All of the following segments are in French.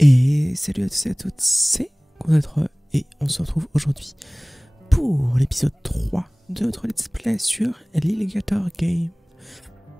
Et salut à tous et à toutes, c'est Contre et on se retrouve aujourd'hui pour l'épisode 3 de notre let's play sur l'Illigator Game.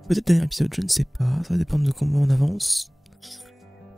Peut-être dernier épisode, je ne sais pas, ça va dépendre de comment on avance.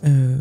Euh,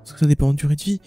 parce que ça dépend de durée de vie.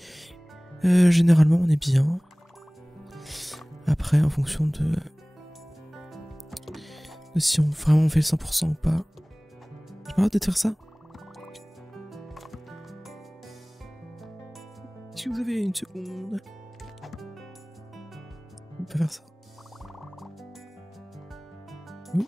Euh, généralement, on est bien. Après, en fonction de, de si on vraiment fait le 100% ou pas. J'ai pas hâte de faire ça Si vous avez une seconde. On peut faire ça. Oui.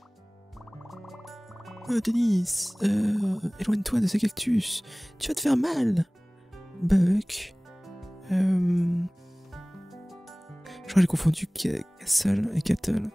Oh, Denis, euh, éloigne-toi de ce cactus. Tu vas te faire mal. Buck. Euh... Je crois que j'ai confondu Castle et Cattle.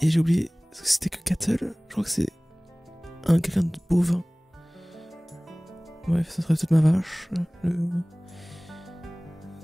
Et j'ai oublié que c'était que Cattle. Je crois que c'est un quelqu'un de bovin. Bref, ça serait peut-être ma vache. Le...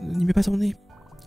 N'y mets pas ton nez.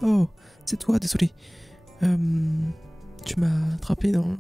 Oh, c'est toi, désolé. Euh, tu m'as attrapé dans,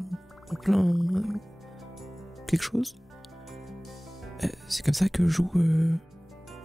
en plein. quelque chose. Euh, c'est comme ça que jouent euh,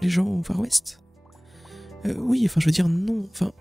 les gens au Far West. Oui, enfin, je veux dire, non. Enfin.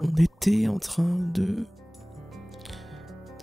On était en train de.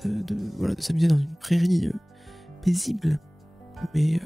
de, de voilà, de s'amuser dans une prairie paisible. Mais.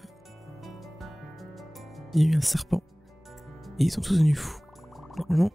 il y a eu un serpent. Et ils sont tous devenus fous. Normalement,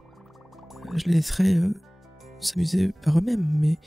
je les laisserais euh, s'amuser par eux-mêmes, mais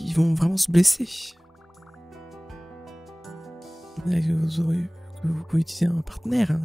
ils vont vraiment se blesser. Vous, que vous pouvez utiliser un partenaire.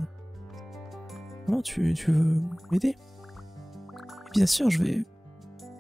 Comment tu, tu veux m'aider? Bien sûr, je vais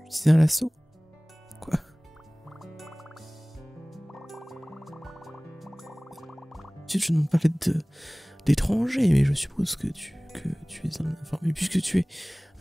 utiliser un lasso. Quoi? Tu ne l'aide de- d'étrangers, mais je suppose que tu, tu es un... Enfin, mais puisque tu es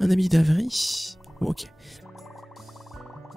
un ami d'Avery... Bon, ok.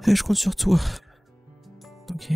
Euh, je compte sur toi. Ok.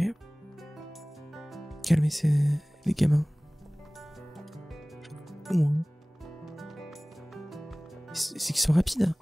Calmez ces... les gamins. Moins. C'est qu'ils sont rapides. hein.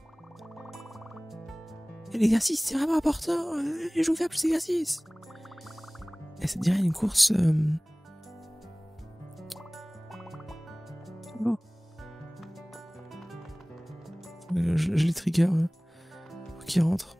Et L'exercice, c'est vraiment important. euh, Je vous faire plus d'exercice. Et ça te dirait une course... euh, Je, je les trigger euh, pour qu'ils rentrent.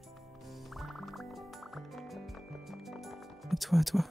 À toi, à toi.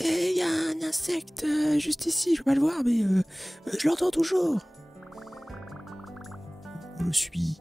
Et il y a un insecte euh, juste ici, je peux pas le voir, mais euh, euh, je l'entends toujours. Je suis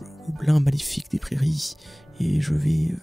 le gobelin maléfique des prairies et je vais euh,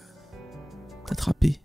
t'attraper.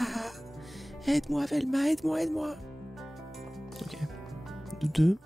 Ah, aide-moi, Velma, aide-moi, aide-moi. Ok. De deux.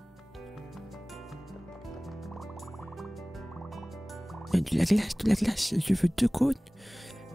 Et de la glace, de la glace. Je veux deux cônes.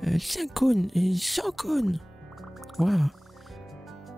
Euh, cinq cônes et cent cônes. Waouh.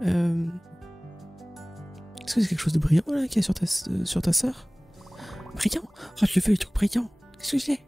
Euh... Est-ce que c'est quelque chose de brillant là qu'il y a sur ta, euh, sur ta sœur? Brillant? Oh, je veux les trucs brillants. Qu'est-ce que c'est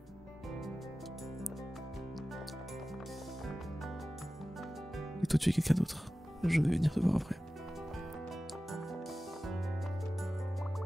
Et toi, tu es quelqu'un d'autre. Je vais venir te voir après.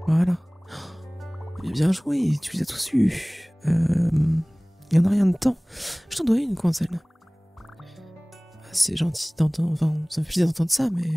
Voilà. Eh bien joué, tu les as tous eus. Euh, Il y en a rien de temps. Je t'en dois une, Coincel. Ah, C'est gentil d'entendre. Enfin, ça me fait plaisir d'entendre ça, mais.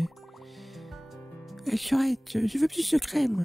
Eh, Chorette, je veux plus de crème.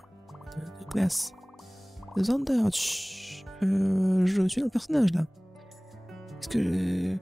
De, glace. De Zander. Euh, je suis dans le personnage là. Est-ce que. euh,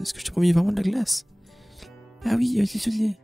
Est-ce que je t'ai promis vraiment de la glace? Ah oui, euh, désolé.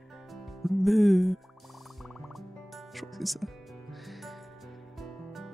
Me. Je crois que c'est ça.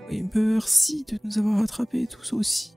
Oui, merci de nous avoir attrapés tous aussi.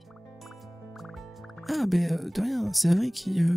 Ah, ben euh, de rien, c'est vrai qui. Euh...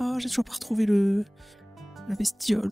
Oh, j'ai toujours pas retrouvé le. la bestiole.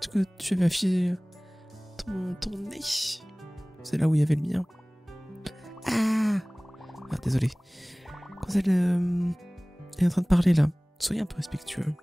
Est-ce que tu avais affiché ton, ton nez? C'est là où il y avait le mien. Ah Ah, désolé. Quand elle euh, est en train de parler là, soyez un peu respectueux.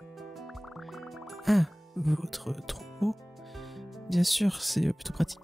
Ah, votre troupeau? Bien sûr, c'est euh, plutôt pratique.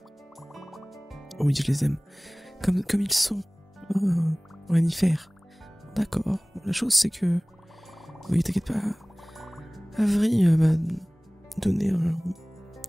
Oui, je les aime. Comme, comme ils sont. Oh, renifères. D'accord. Bon, La chose, c'est que. Oui, t'inquiète pas. Avery euh, m'a donné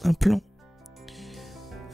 un, plan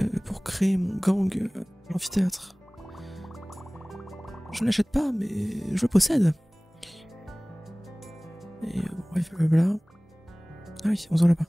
euh, pour créer mon gang euh, amphithéâtre. Je ne l'achète pas, mais je le possède. Et bref, blabla. Ah oui, on se voit là-bas.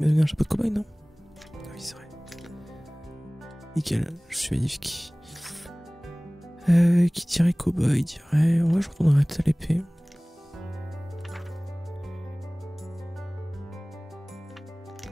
Mais donné un chapeau de cowboy, non Ah oui, c'est vrai. Nickel, je suis magnifique. Euh, qui dirait cowboy dirait. Ouais, je retournerai peut-être à l'épée.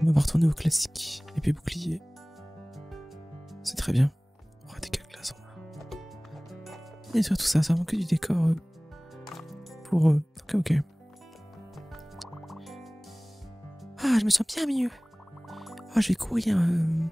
On va retourner au classique. Épée bouclier. C'est très bien. On aura des glace en Et sur tout ça, ça manque du décor euh, pour eux. Ok, ok. Ah, je me sens bien mieux. Ah, je vais courir. euh,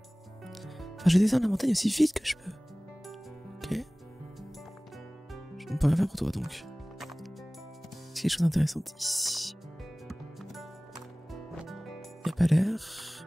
Enfin, je vais descendre la montagne aussi vite que je peux. Ok. Je ne peux rien faire pour toi donc. C'est quelque chose d'intéressant ici. Il a pas l'air.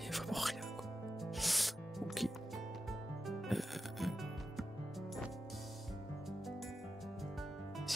Il y a vraiment rien quoi. Ok. Euh...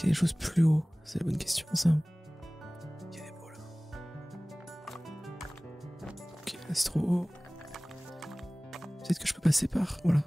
A des choses plus haut C'est la bonne question ça. C'est trop haut. Peut-être que je peux passer par. Voilà.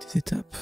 Des étapes.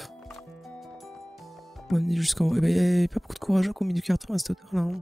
On mener jusqu'en haut. Eh ben, il n'y a pas beaucoup de courageux qui ont mis du carton à cette hauteur-là. hein.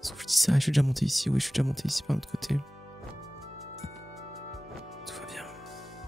Sauf que je dis ça, je suis déjà monté ici. Oui, je suis déjà monté ici par l'autre côté. Tout va bien.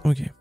Ok.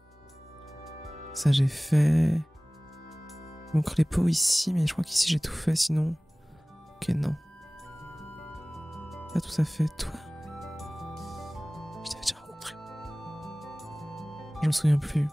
Ça, j'ai fait. Il manque les pots ici, mais je crois qu'ici j'ai tout fait sinon. Ok, non. Tout à fait. Toi Je t'avais déjà rencontré. Je me souviens plus.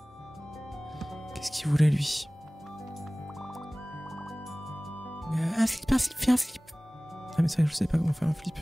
Qu'est-ce qu'il voulait lui? Euh, Un flip, un flip, fais un flip. Ah mais c'est vrai que je sais pas comment faire un flip.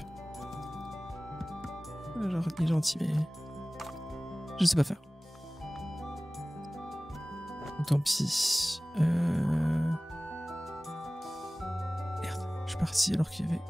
Genre il est gentil mais... Je sais pas faire. Tant pis. Euh... Merde, je suis parti alors qu'il y avait...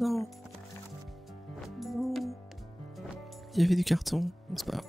Non. Non. Il y avait du carton. C'est pas.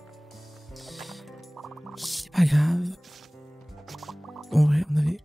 C'est pas grave. En vrai, on avait.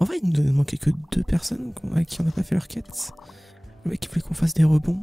En vrai, il nous manquait que deux personnes avec qui on n'a pas fait leur quête. Le mec qui voulait qu'on fasse des rebonds.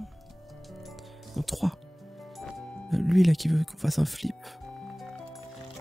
Non, trois. Euh, Lui là qui veut qu'on fasse un flip.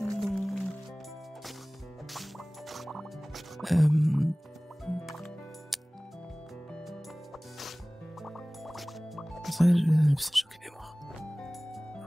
Non. Euh... Ça, je... putain, j'ai aucune mémoire.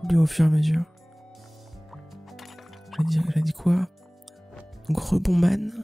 J'oublie au fur et à mesure. J'ai dit, dit quoi? Donc rebond man.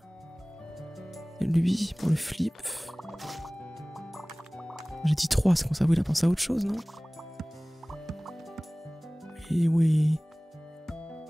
Et lui pour le flip. J'ai dit 3, c'est qu'on s'avoue, il a pensé à autre chose, non? Et oui.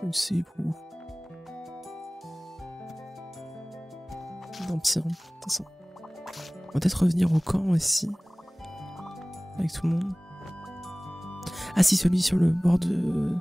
Je sais où. Tant pis, hein. De toute façon. On va peut-être revenir au camp aussi. Avec tout le monde. Ah si, celui sur le bord de,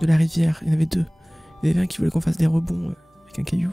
de la rivière. Il y en avait deux. Il y avait un qui voulait qu'on fasse des rebonds euh, avec un caillou.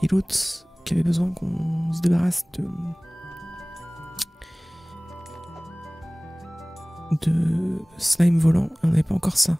Et l'autre qui avait besoin qu'on se débarrasse de... de slime volant. Et on n'avait pas encore ça.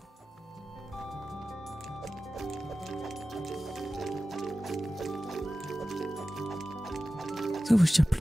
Est-ce que vous tire plus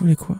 Tu voulais quoi?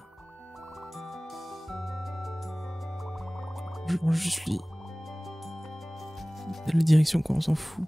Je mange juste lui. La direction quoi, on s'en fout.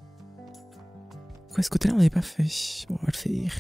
Quoi, ce côté-là, on n'avait pas fait? Bon, on va le faire.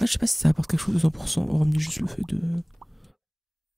Je sais pas si ça apporte quelque chose de 100%, hormis juste le fait de.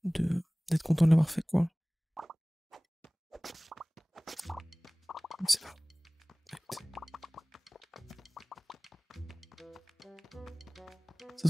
de. d'être content de l'avoir fait, quoi.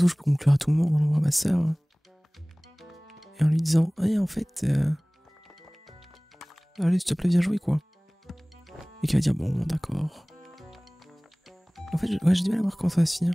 Je peux conclure à tout le monde en envoyant ma soeur. Et en lui disant, ah, en fait. euh, Allez, s'il te plaît, viens jouer, quoi. Et qui va dire, bon, d'accord. En fait, ouais, j'ai du mal à voir comment ça va se finir.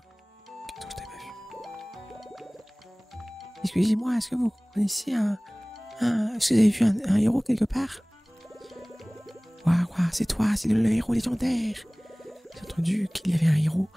Excusez-moi, est-ce que vous connaissez un. Est-ce que vous avez vu un, héros quelque part? Waouh, c'est toi, c'est le, le héros légendaire. J'ai entendu qu'il y avait un héros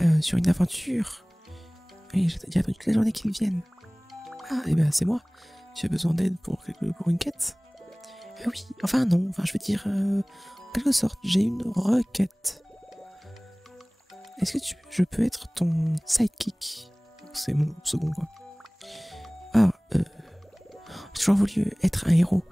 euh, sur une aventure. Et j'ai attendu toute la journée qu'il vienne. Ah, et ben c'est moi. Tu as besoin d'aide pour, pour une quête? Euh, oui, enfin non, enfin je veux dire, euh, en quelque sorte, j'ai une requête. Est-ce que tu, je peux être ton sidekick? C'est mon second quoi. Ah, euh, j'ai toujours voulu être un héros.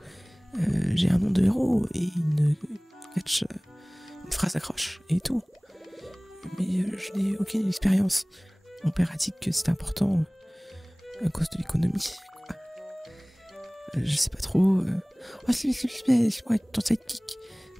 Euh, j'ai un nom de héros et une, euh, une phrase accroche et tout. Mais je n'ai aucune expérience. Mon père a dit que c'est important euh, à cause de l'économie. Euh, je sais pas trop. euh. Oh, s'il laisse-moi être ton sidekick?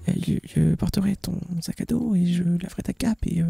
Je, je porterai ton sac à dos et je laverai ta cape et. euh,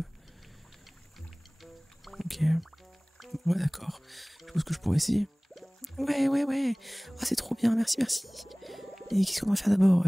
Ok. Ouais, d'accord. Je pense que je pourrais essayer. Ouais, ouais, ouais. Oh, c'est trop bien, merci, merci. Et qu'est-ce qu'on va faire d'abord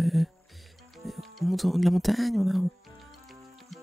On monte de la montagne, on, a,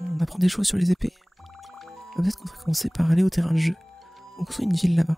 on apprend des choses sur les épées. Peut-être qu'on devrait commencer par aller au terrain de jeu. On construit une ville là-bas.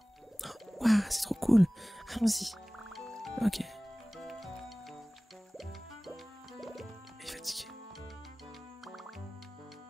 Waouh, c'est trop cool. Allons-y. Ok. Il est fatigué.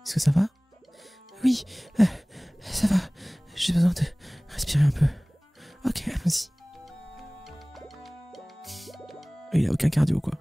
Est-ce que ça va? Oui, euh, ça va. J'ai besoin de respirer un peu. Ok, allons-y. Il a aucun cardio, quoi.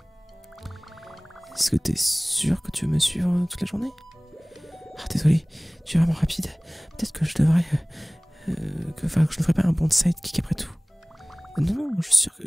Est-ce que t'es sûr que tu veux me suivre toute la journée? Désolé, tu es vraiment rapide. Peut-être que je devrais. euh, euh, que, enfin, que je ne ferais pas un bon sidekick après tout. Euh, Non, je suis sûr que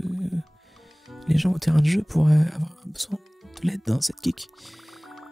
les gens au terrain de jeu pourraient avoir besoin de l'aide d'un sidekick.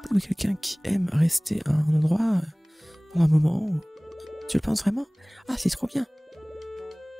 Peut-être que quelqu'un qui aime rester à un endroit pendant un moment. Tu le penses vraiment Ah, c'est trop bien.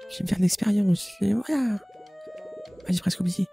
J'aime de l'expérience. Voilà. Ah, j'ai presque oublié.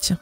Tiens.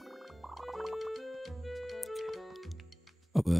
Oh bah,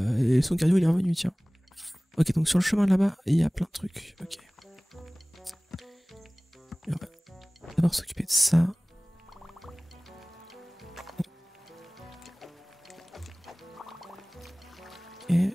son cardio il est revenu, tiens. Ok, donc sur le chemin là-bas, il y a plein de trucs. Ok. On va d'abord s'occuper de ça. Et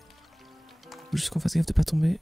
faut juste qu'on fasse gaffe de pas tomber.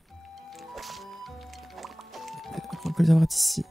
On peut les avoir d'ici.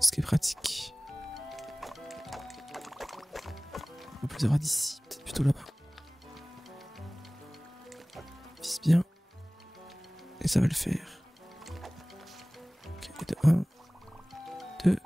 Ce qui est pratique. On peut les avoir d'ici, peut-être plutôt là-bas. Ça va le faire. Ok, de 1, 2.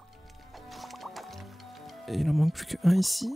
Et il en manque plus que un ici.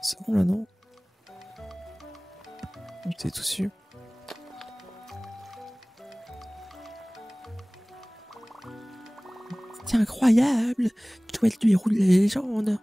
C'est bon là, non J'étais tout dessus. C'est incroyable Tu dois être le héros de la légende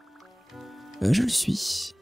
Euh, Je le suis.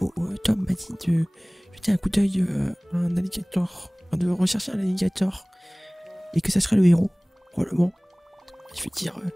Oh, oh, Tom m'a dit de jeter un coup d'œil euh, à un alligator, enfin, de rechercher un alligator, et que ça serait le héros, probablement. Je veux dire, euh,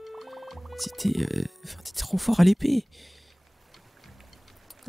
c'était, euh, t'étais trop fort à l'épée.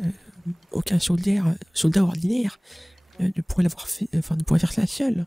Euh, aucun soldat, soldat ordinaire euh, ne pourrait l'avoir fait, enfin, ne pourrait faire ça seul.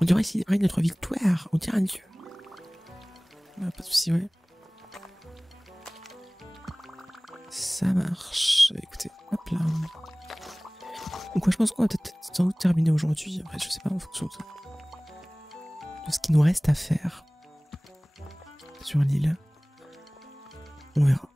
On devrait célébrer notre victoire, on dirait un dieu. Pas de soucis, ouais. Ça marche. Écoutez, hop là. Donc, ouais, je pense qu'on va peut-être sans doute terminer aujourd'hui. Après, je sais pas, en fonction de, de ce qu'il nous reste à faire sur l'île. On verra.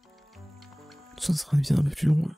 Ça sera un épisode un peu plus long. euh,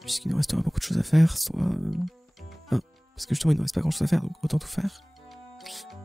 Puisqu'il nous restera beaucoup de choses à faire, soit. euh, parce que justement, il ne reste pas grand chose à faire, donc autant tout faire.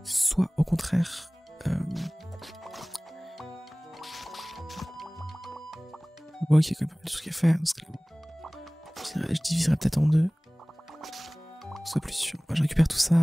Soit au contraire. Euh, Il y a quand même pas mal de trucs à faire. Parce que je, diviserais peut-être en deux. Soit plus sûr. Moi, je récupère tout ça.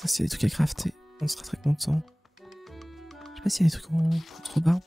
Ça, s'il y a des trucs à crafter, on sera très content. Je sais pas s'il y a des trucs en trop bas.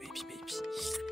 Maybe, maybe.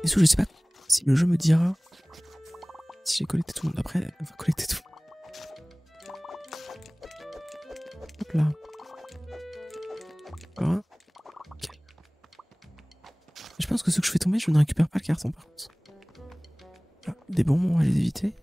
Et surtout, je sais pas si le jeu me dira si j'ai collecté tout le monde. Après, on va collecter tout. Hop là. Que ce que je fais tomber, je ne récupère pas le carton par contre. Ah, des bonbons, on va les éviter.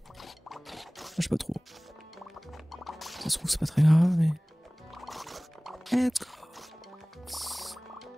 Je sais pas trop. Ça se trouve, c'est pas très grave, mais. Let's go.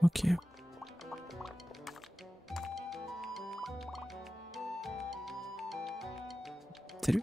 Ok. Salut.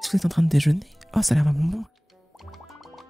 Est-ce que vous êtes en train de déjeuner? Oh, ça a l'air vraiment bon.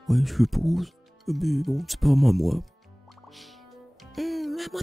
Ouais, je suppose. Mais bon, c'est pas vraiment à moi.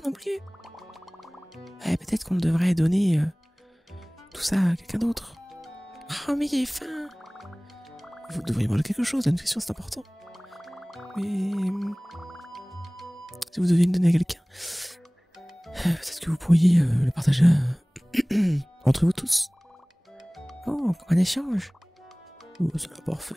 Non plus. Peut-être qu'on devrait donner euh, tout ça à quelqu'un d'autre. Oh, mais j'ai faim. Vous devriez manger quelque chose, la nutrition c'est important. Mais. Si vous deviez le donner à quelqu'un, euh, peut-être que vous pourriez euh, le partager euh, entre vous tous. Oh, un échange. Oh, c'est parfait.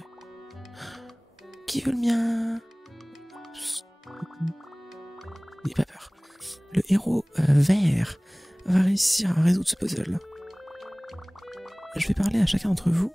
Qui veut le mien? Héros euh, vert va réussir à résoudre ce puzzle. Je vais parler à chacun d'entre vous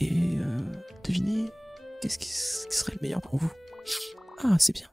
et euh, deviner qu'est-ce qui, serait le meilleur pour vous. Ah, c'est bien.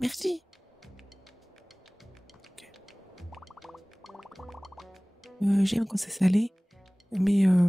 Merci. J'aime quand c'est salé, mais euh,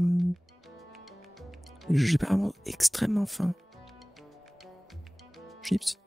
j'ai pas vraiment extrêmement faim. Chips.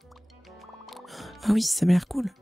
Ah oui, ça m'a l'air cool.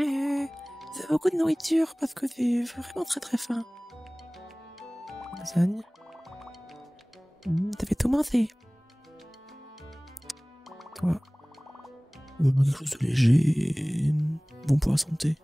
Euh, c'est beaucoup de nourriture parce que c'est vraiment très très faim. Lasagne. T'avais tout mangé. Toi. Euh, quelque chose de léger et bon pour la santé.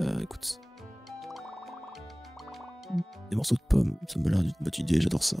Euh, écoute. Des morceaux de pommes, ça m'a l'air d'une bonne idée, j'adore ça.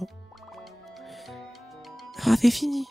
Ah, c'est fini.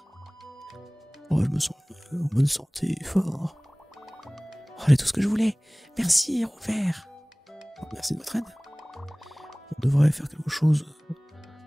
Oh, je me sens euh, en bonne santé, fort. Oh, j'ai tout ce que je voulais. Merci. Oh, merci de votre aide. On devrait faire quelque chose.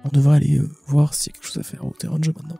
On devrait aller euh, voir s'il y a quelque chose à faire au terrain de jeu maintenant.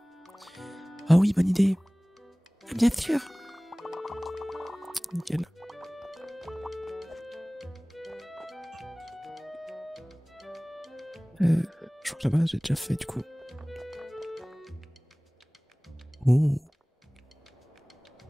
Ah oui, bonne idée. Ah, bien sûr. Nickel. Euh, je crois que là-bas, j'ai déjà fait du coup. Oh.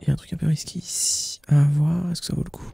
Il y a un truc un peu risqué ici à voir. Est-ce que ça vaut le coup?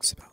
Je sais pas.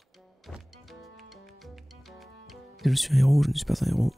Je suis un héros, je ne suis pas un héros.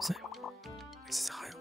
Rien. Ça sert à rien.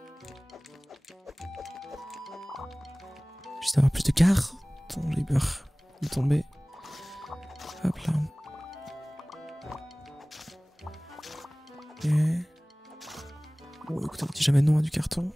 Juste avoir plus de cartes. J'ai peur de tomber. Hop là. Ok. Bon, écoute, on dit jamais non à du carton.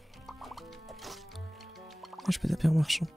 Ah, je peux taper en marchand.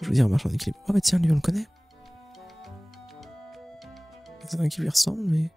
Je veux dire, en marchand d'équilibre. Oh bah tiens, lui on le connaît. C'est un qui lui ressemble, mais.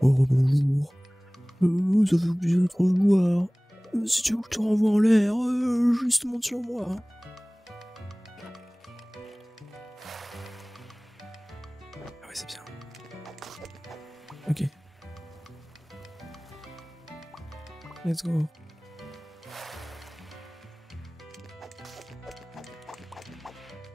Oh bonjour. Euh, ça fait plaisir de te revoir. Euh, si tu veux que je te renvoie en l'air, euh, juste monte sur moi. Ah ouais, c'est bien. Ok. Let's go.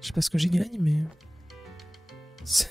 Je sais pas ce que j'y gagne, mais.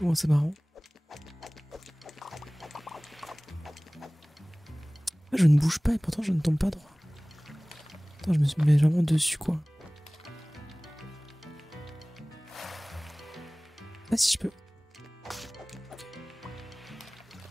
Bon, c'est marrant. Ah, je ne bouge pas et pourtant je ne tombe pas droit. Attends, je me suis mis vraiment dessus, quoi. Ah, si je peux.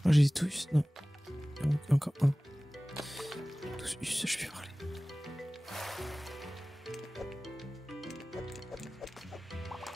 Oh, j'ai tous. Non. Encore un. Je vais parler.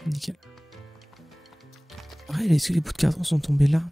Nickel. Ouais, est-ce que les bouts de carton sont tombés là?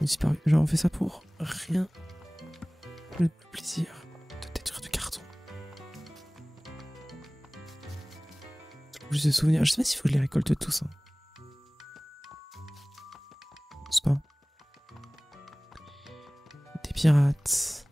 Ils ont disparu. Genre, on fait ça pour rien. Le plaisir de détruire du carton. Juste des souvenirs. Je sais pas s'il faut que je les récolte tous. Hein. Des pirates.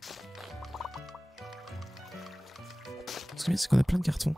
Ce qui est bien, c'est qu'on a plein de cartons.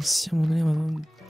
Si à un moment donné,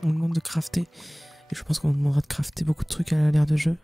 on nous demande de crafter, et je pense qu'on nous demandera de crafter beaucoup de trucs à l'air de jeu,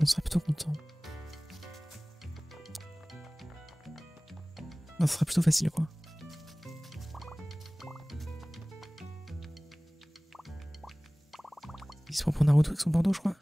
on sera plutôt content. Ce sera plutôt facile, quoi. Il se prend pour Naruto avec son bandeau, je crois.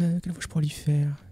Euh, quelle fois je pourrais lui faire?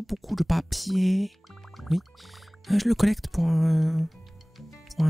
Beaucoup de papier. Oui. Euh, je le collecte pour un,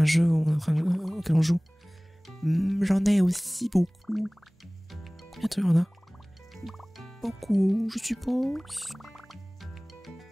jeu de- auquel on joue. Hmm, J'en ai aussi beaucoup. Combien tu en as Beaucoup, je suppose.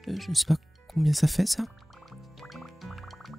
Euh, je ne sais pas combien ça fait, ça.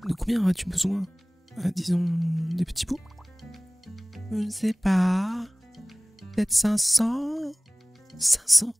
De combien as-tu besoin? Euh, Disons des petits bouts? Je ne sais pas. Peut-être 500 500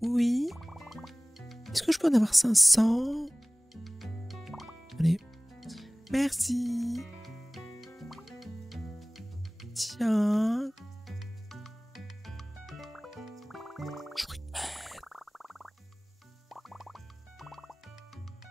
Oui. Peux en avoir 500 Merci. Tiens.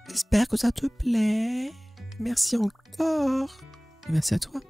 J'espère que ça te plaît. Merci encore. Et merci à toi.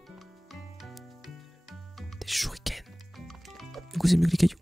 Des shurikens. Du coup, c'est mieux que les cailloux.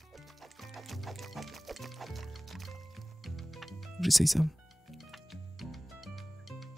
Ça.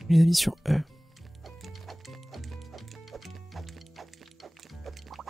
Les amis sur E.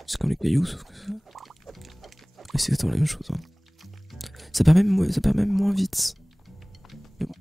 C'est comme les cailloux, sauf que ça. C'est exactement la même chose. hein. Ça part même, ça part même moins vite. Mais bon.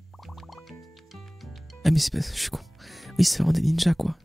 Ah, mais c'est pas. Je suis con. Oui, c'est vraiment des ninjas, quoi.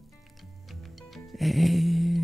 Et.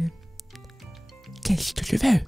Qu'est-ce que je veux?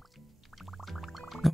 Non.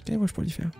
Ok, moi je pourrais lui faire.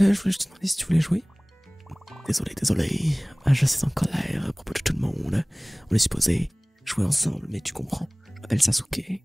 Euh, je voulais juste te demander si tu voulais jouer. Désolé, désolé. Ah, je suis en colère à propos de tout le monde. On est supposé jouer ensemble, mais tu comprends. Je m'appelle Sasuke.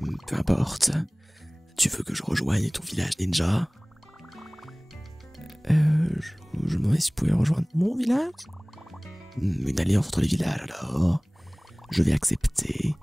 Hmm, Peu importe. Tu veux que je rejoigne ton village ninja? Euh, je, me demandais si tu pouvais rejoindre mon village Hmm, Une alliance entre les villages alors. Je vais accepter.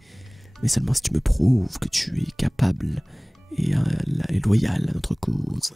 Mais seulement si tu me prouves que tu es capable et, euh, et loyal à notre cause.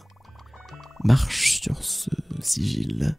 Marche sur ce sigil.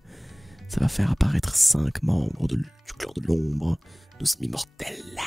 Ça va faire apparaître cinq membres du clan de l'ombre, nos immortels.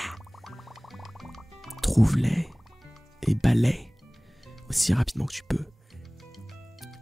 Trouve-les et balaie aussi rapidement que tu peux.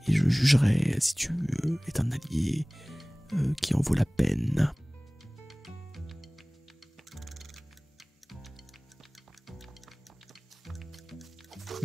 Et je jugerai si tu es un allié euh, qui en vaut la peine.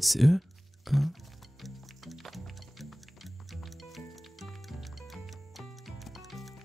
C'est eux Hein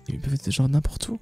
Ils peuvent être genre n'importe où.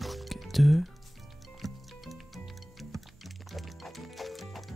Ok, deux.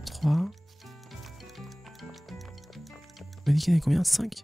Trois. On m'a dit qu'il y en avait combien? 5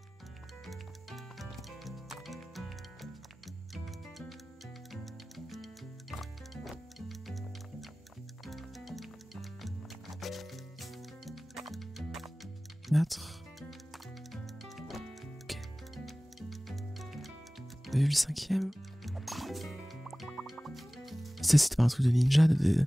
Ça, c'était pas un truc de ninja de, de, de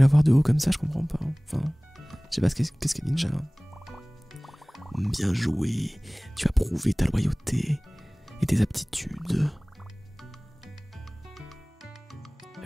l'avoir de haut comme ça, je comprends pas. Enfin, je sais pas ce qu'est- qu'est ninja. hein. Bien joué. Tu as prouvé ta loyauté et tes aptitudes.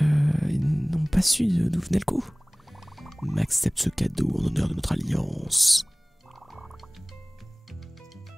Euh, ils n'ont pas su d'où venait le coup. M'accepte ce cadeau en honneur de notre alliance.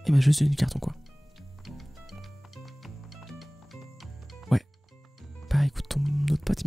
Il m'a juste donné du carton, quoi.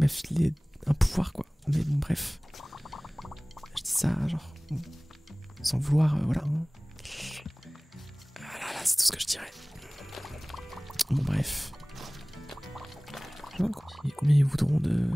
Filé un pouvoir, quoi. Mais bon, bref. Je dis ça, genre, sans vouloir, euh, voilà. Voilà, c'est tout ce que je dirais. Bon, bref. Combien, ils voudront de...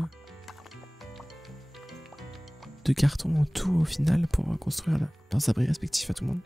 de cartons en tout, au final, pour construire leurs abris respectifs à tout le monde.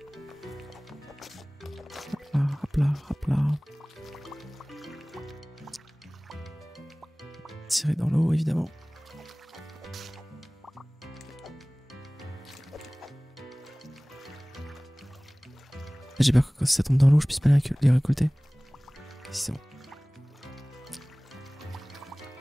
Quand ça tombe dans l'eau, je puisse pas les récol- les récolter. Ok, c'est bon.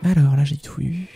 Alors là, j'ai tout eu.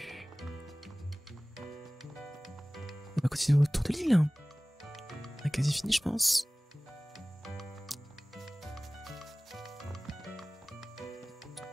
On va continuer notre tour de l'île. On a quasi fini, je pense.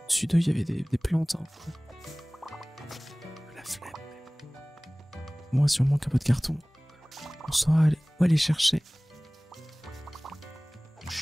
Au-dessus d'eux, il y avait des, plantes. hein. La flemme. Moi, si on manque un peu de carton, on saura aller- où aller chercher.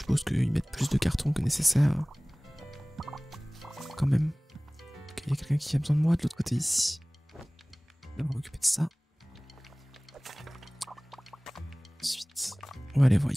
Je suppose qu'ils mettent plus de carton que nécessaire. Quand même. Il y a quelqu'un qui a besoin de moi de l'autre côté ici. On va m'occuper de ça. Ensuite, on va aller voir.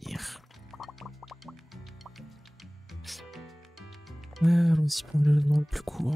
Ouais, allons-y pour le le plus court.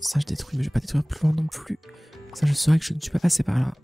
Ça, je détruis, mais je vais pas détruire plus loin non plus. Ça, je saurais que je ne suis pas passé par là.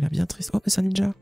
L'air bien triste. Oh, c'est un ninja.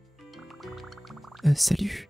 Euh, salut.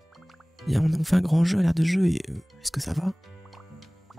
Bien, on a fait un grand jeu à l'air de jeu et euh, est-ce que ça va?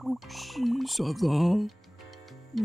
Oh, si, ça va.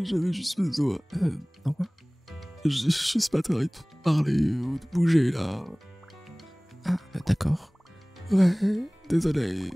J'avais juste besoin. Euh, non quoi? J'ai juste pas très de parler ou de bouger là. Ah, euh, d'accord. Ouais, désolé.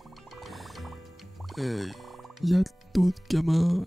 Il y a d'autres gamins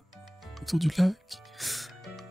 autour du lac.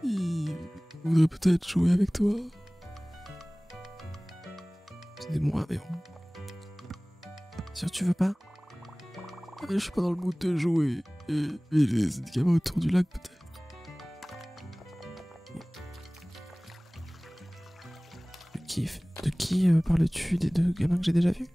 Ils voudraient peut-être jouer avec toi. C'est moi, mais bon. Sûr, tu veux pas Euh, Je suis pas dans le mood de jouer. Et, et les gamins autour du lac, peut-être. De qui, euh, parles-tu des deux gamins que j'ai déjà vus?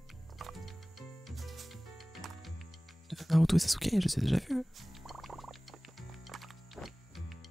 Naruto et Sasuke, je les ai déjà vus.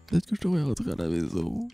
Peut-être que je devrais rentrer à la maison.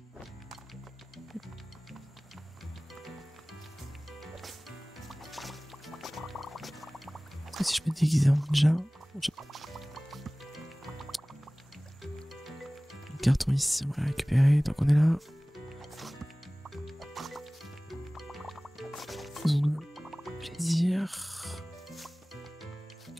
Déguisais en ninja carton ici, on va récupérer tant qu'on est là. Plaisir.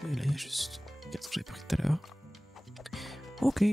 Et là, il y a juste le carton que j'avais pris tout à l'heure. Ok.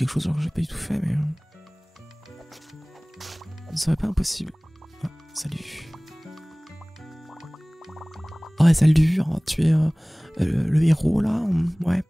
Quelque chose alors que j'ai pas du tout fait, mais. euh, Ça serait pas impossible. Ah, salut. Ouais, salut, hein, tu es euh, euh, le héros là Ouais,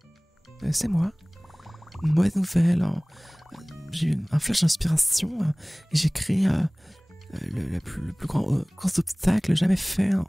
c'est moi. Une mauvaise nouvelle. hein. J'ai eu un flash d'inspiration euh, et j'ai créé le, plus, grand, obstacle jamais fait. hein.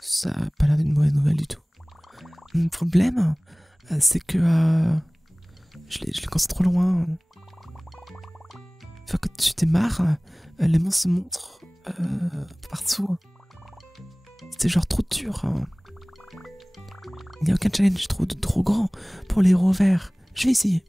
Ça a pas l'air d'une mauvaise nouvelle du tout. Le problème, c'est que je l'ai je trop loin. Une que tu démarres, euh, les monstres se montrent euh, partout. C'est genre trop dur. hein. Il n'y a aucun challenge trop, trop grand pour les héros verts. Je vais essayer.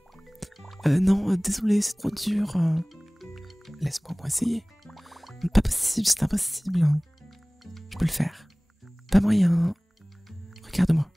Euh, non, désolé, c'est trop dur. euh. Laisse-moi moi essayer. Pas possible, c'est impossible. hein. Je peux le faire. Pas moyen. Regarde-moi.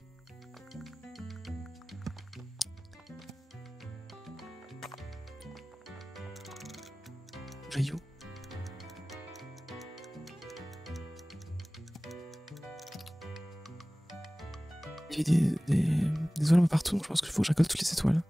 Pense qu'il faut que je récolte toutes les étoiles.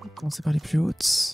On va commencer par les plus hautes.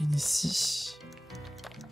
Une ici.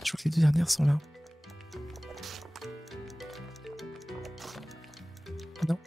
Je crois que les deux dernières sont là. Non.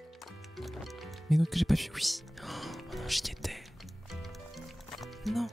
Mais une autre que j'ai pas vue, oui. Oh non, j'y étais. Non.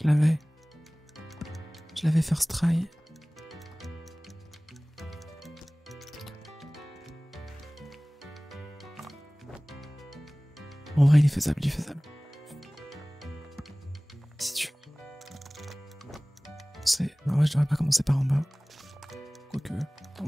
Je l'avais. Je l'avais first try. En vrai, il est faisable, il est faisable. Commencer par en bas. Quoique...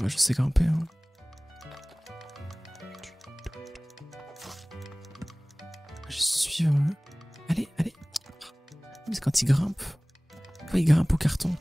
Je sais grimper, hein. Je suis heureux. Allez, allez. Mais quand il grimpe. Quand il grimpe au carton.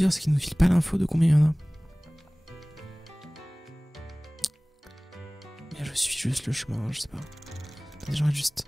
Ah, C'est le plus dur, c'est qu'il nous file pas l'info de combien il y en a. bien je suis juste le chemin, je sais pas. Attendez, je regarde juste.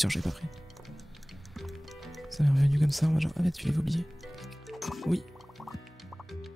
Sûr, j'ai pas pris. Ça m'est revenu comme ça, moi genre, ah mais tu l'avais oublié. Oui.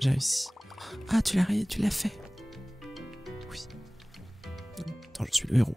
J'ai réussi. Ah, tu l'as tu l'as fait. Oui. Attends, je suis le héros.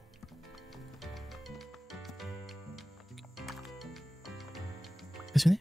Impressionné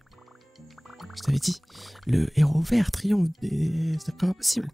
Je t'avais dit, le héros vert triomphe des épreuves impossibles.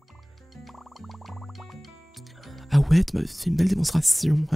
Ah ouais, tu m'as fait une belle démonstration.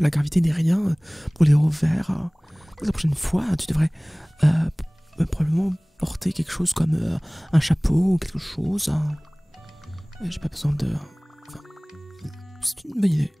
La gravité n'est rien pour les héros verts. La prochaine fois, tu devrais euh, probablement porter quelque chose comme euh, un chapeau ou quelque chose. hein. Euh, J'ai pas besoin de. Enfin, c'est une bonne idée.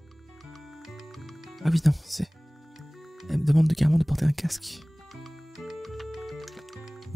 Ah oui, non, c'est. Elle me demande de carrément de porter un casque.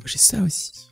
J'ai ça aussi.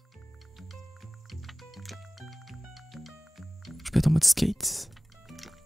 Je peux être en mode skate,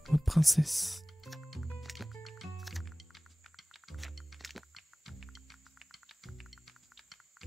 en mode princesse.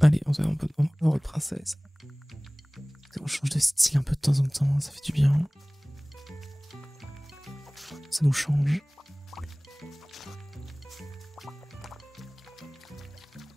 Allez, on mode, en mode princesse. On change de style un peu de temps en temps, ça fait du bien. Ça nous change.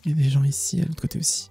Il y a des gens ici, à l'autre côté aussi.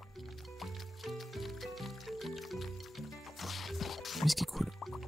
La musique est cool.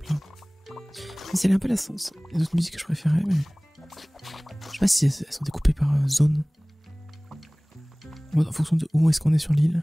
Mais c'est un peu la sauce. Les autres musiques que je préférais, mais. Je sais pas si elles elles sont découpées par euh, zone. En fonction de où est-ce qu'on est sur l'île.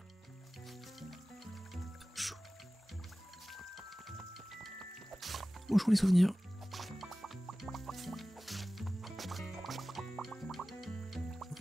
Chou. Bonjour les souvenirs?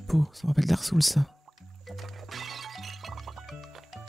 Beau, ça me rappelle Dark Souls ça.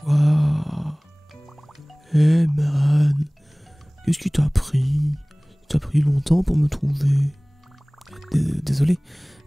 Waouh. Eh man, qu'est-ce qui t'a pris? T'as pris longtemps pour me trouver. Désolé,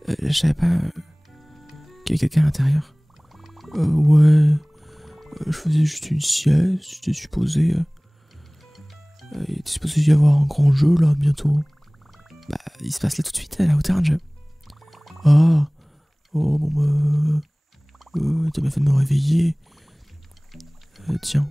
euh, je savais pas euh, qu'il y avait quelqu'un à l'intérieur. Euh, ouais, euh, je faisais juste une sieste, j'étais supposé... euh, euh, il était supposé y avoir un grand jeu là, bientôt. Bah, il se passe là tout de suite, à la hauteur de jeu. Ah, oh bon bah... T'as bien fait de me réveiller. Tiens.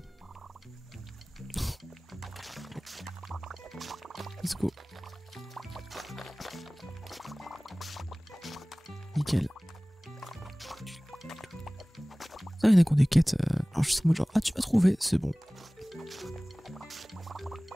Genre, ah, tu m'as trouvé, c'est bon.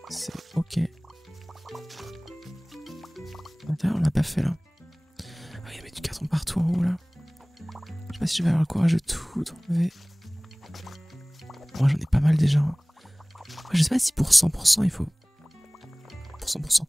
C'est ok. On l'a pas fait là. Ah, il y avait du carton partout en haut là. Je sais pas si je vais avoir le courage de tout trouver. Moi, j'en ai pas mal déjà. hein. Je sais pas si pour 100% il faut. Pour 100%.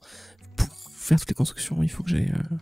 Pour faire toutes les constructions, il faut que j'aille. euh,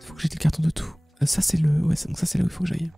Il faut que j'ai des cartons de tout. Euh, ça, c'est le. Ouais, donc ça, c'est là où il faut que j'aille.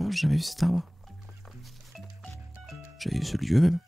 Non, j'ai jamais vu cet arbre. J'avais vu ce lieu même.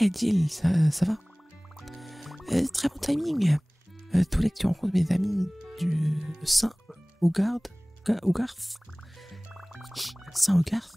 Hé, Jill, ça, ça va Euh, Très bon timing. Euh, tous les que tu rencontres mes amis du Saint Hogarth. Ga- Hogarth? Saint Hogarth?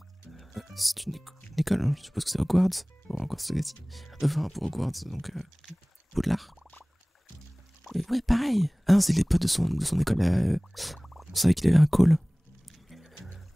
Euh, C'est une, éco- une école, hein, je suppose que c'est Hogwarts. Pour Hogwarts Legacy. Enfin, pour Hogwarts, donc euh. Et ouais, pareil. Ah c'est les potes de son, de son école. On savait qu'il avait un call.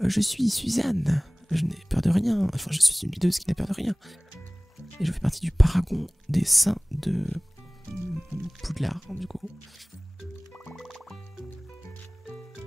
Euh, je suis Suzanne. Je n'ai peur de rien. Enfin, je suis une leaduse qui n'a peur de rien. Et je fais partie du paragon des saints de Poudlard, du coup.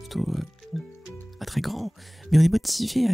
Plutôt euh, pas très grand, mais on est motivé à,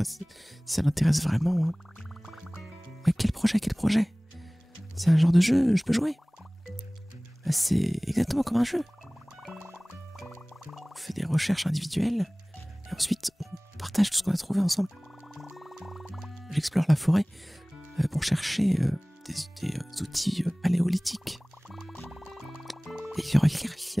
je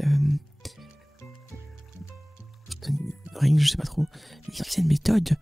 une ring, je sais pas trop, une ancienne méthode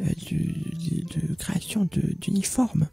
euh, du- du- de, création de- d'uniformes.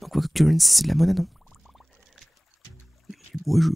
Donc, quoi, currency, c'est de la monnaie, non? Et moi, je.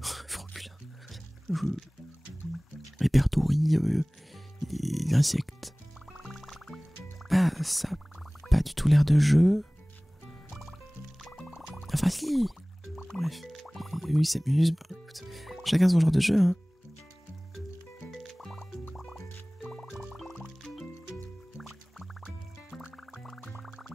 Franculin. Je. répertorie euh, les insectes. Ah, ça pas du tout l'air de jeu. Enfin, si eux, ils s'amusent. Chacun son genre de jeu, hein.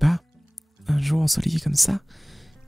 Bah, un jour ensoleillé comme ça,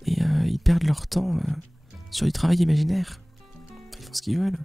et euh, ils perdent leur temps euh, sur du travail imaginaire. Ils font ce qu'ils veulent.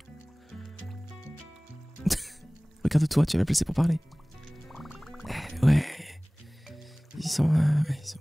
Regarde-toi, tu vas la placer pour parler. Euh, ouais. Ils sont, euh, ils sont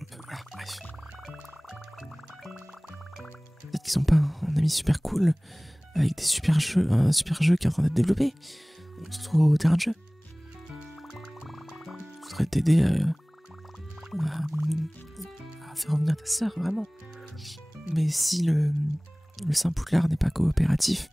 qu'ils sont pas un ami super cool avec des super jeux, un super jeu qui est en train d'être développé. On se trouve au terrain de jeu. Je voudrais t'aider euh, à, faire revenir ta sœur, vraiment. Mais si le, le Saint-Poudlard n'est pas coopératif,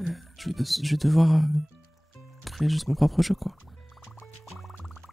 euh, je, vais, je vais devoir euh, créer juste mon propre jeu, quoi.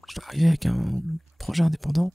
Je dois arriver avec un projet indépendant.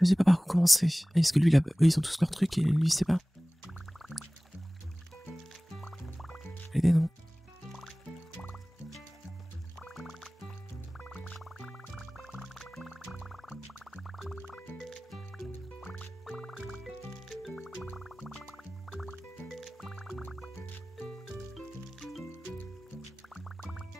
Je sais pas par où commencer. Est-ce que lui, là, eux, ils ont tous leurs trucs et lui, il sait pas?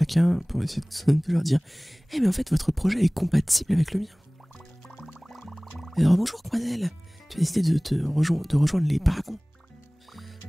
Chacun pour essayer de, leur dire Eh, mais en fait, votre projet est compatible avec le mien. Alors, bonjour, Croiselle. Tu as décidé de, te rejoindre, les Paragons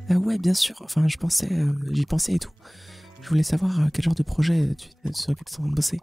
Ah, ouais, bien sûr. Enfin, je pensais, euh, j'y pensais et tout. Je voulais savoir euh, quel genre de projet tu, sur lequel tu es en train de bosser.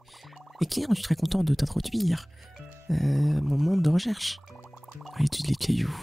Et Claire, je suis très content de t'introduire euh, mon monde de recherche. À étudier les cailloux.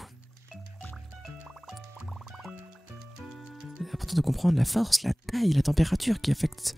C'est important de comprendre la force, la taille, la température qui affectent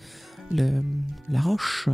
le, la roche,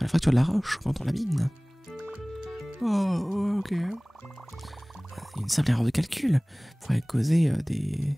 la fracture de la roche quand on la mine. Oh, ok. Une simple erreur de calcul pourrait causer euh, des,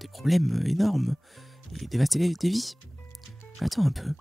des problèmes euh, énormes et dévaster des, des vies. Attends un peu.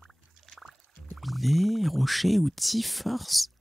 Miner, rocher, outils, force.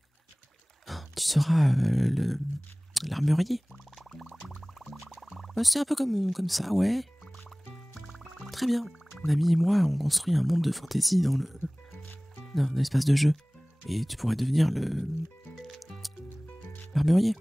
Tu seras euh, le l'armurier. Ouais, C'est un peu comme, comme ça, ouais. Très bien. Mon ami et moi, on construit un monde de fantasy dans le dans l'espace de jeu. Et tu pourrais devenir le l'armurier.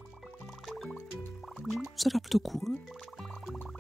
Hmm, Ça a l'air plutôt cool.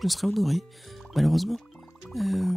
Je serais honoré. Malheureusement, euh,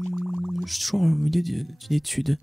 je suis toujours au milieu d'une étude.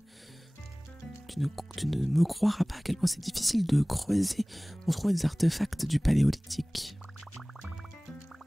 Tu ne, me croiras pas à quel point c'est difficile de creuser pour trouver des artefacts du paléolithique.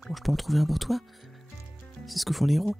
Bon, je peux en trouver un pour toi. C'est ce que font les héros.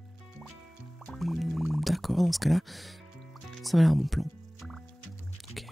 D'accord, dans ce cas-là, ça m'a l'air mon plan. Ok.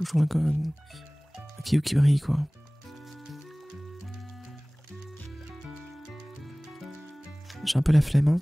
Je vois comme un, un caillou qui brille, quoi. J'ai un peu la flemme, hein.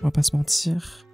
On va pas se mentir.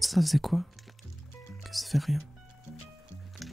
Ça faisait quoi? Que ça fait rien.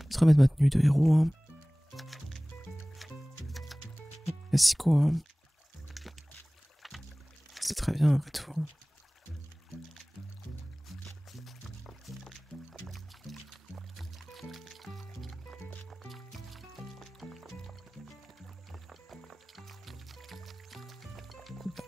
Je vais remettre ma tenue de héros, hein. Hein. C'est très bien, après tout.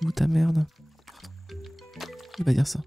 Ou ta merde. Il va dire ça.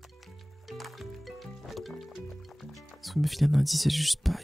Si vous me filez un indice, c'est juste pas,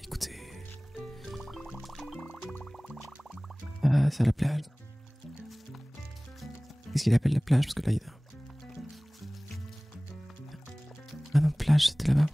Qu'est-ce qu'il appelle la plage Parce que là, il y a... Ah non, plage, c'était là-bas.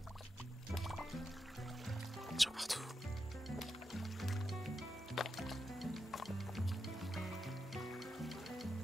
Genre partout.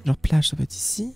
Genre plage, ça peut être ici.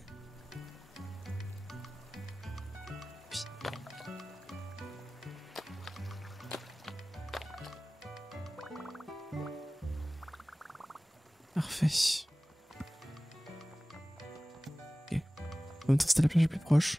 Plus proche.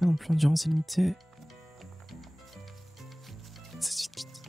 Ah non plus, endurance illimitée. Ça suffit vite.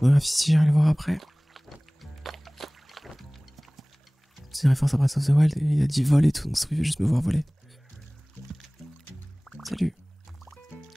Voir après. C'est une référence à Breath of the Wild, il a dit vol et tout, donc ça veut juste me voir voler. Salut.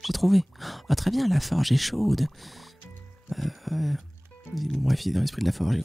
J'ai trouvé. Ah très bien, la forge est chaude. Euh, bref, il est dans l'esprit de la forge,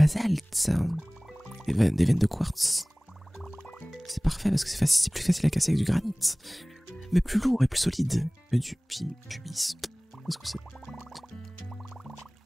basalte. Des veines, des veines de quartz. C'est parfait parce que c'est plus facile à casser avec du granit. Mais plus lourd et plus solide que du pumice. Qu'est-ce que c'est?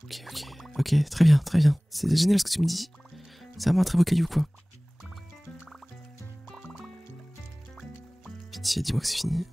Ok, ok. Ok, très bien, très bien. C'est génial ce que tu me dis. C'est vraiment un très beau caillou, quoi. Pitié, dis-moi que c'est fini.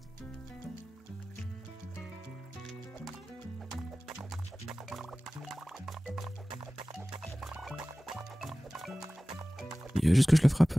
Juste que je le frappe.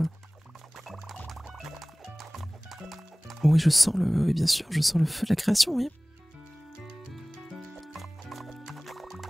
Oh oui, je sens le. Oui, bien sûr, je sens le feu de la création, oui.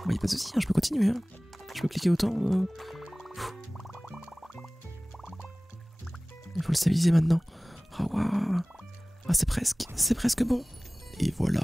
Oui, pas de soucis, hein, je peux continuer. hein. Je peux cliquer autant. euh. Il faut le stabiliser maintenant. Ah. Ah, c'est presque. C'est presque bon. Et voilà.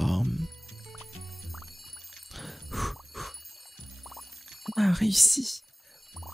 On a réussi.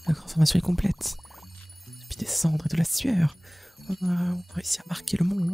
La transformation est complète. On a, on a réussi à marquer le monde.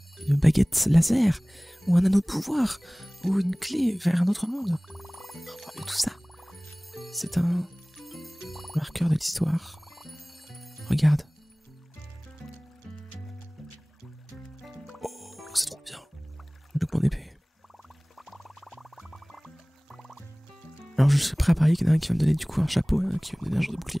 Alors je suis prêt à parier qu'il y en a un qui va me donner du coup un chapeau qui va me donner un genre de bouclier.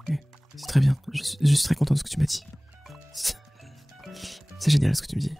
Ok, C'est très bien. Je suis, très content de ce que tu m'as dit. C'est génial ce que tu me dis.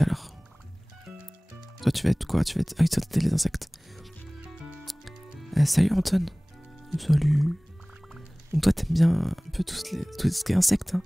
Alors. Toi tu vas être quoi? Tu vas être. Ah oui, toi t'es les insectes. Euh, salut Anton. Salut. Donc toi t'aimes bien un peu tout ce, tout ce qui est insecte, hein?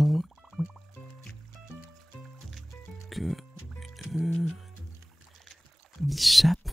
Euh, que euh, une échappe,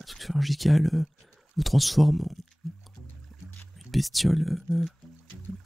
un truc chirurgical euh, me transforme en une bestiole. Euh,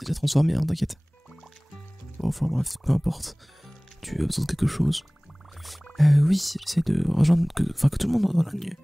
déjà transformée, hein, t'inquiète. Bon, enfin bref, peu importe. Tu as besoin de quelque chose. Euh, oui, j'essaie de rejoindre, que, enfin que tout le monde rejoigne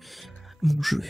mon jeu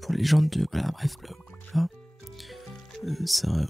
pour les gens de, voilà, bref, blablabla. Euh, c'est un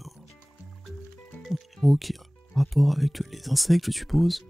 rapport avec les insectes, je suppose.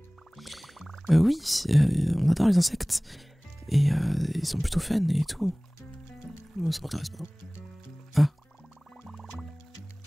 Euh, oui, euh, on adore les insectes. Et euh, ils sont plutôt fun et tout. Ça m'intéresse pas. Ah.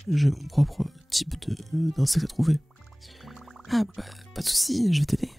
J'ai mon propre type d'insecte à trouver. Ah, bah, pas de soucis, je vais t'aider.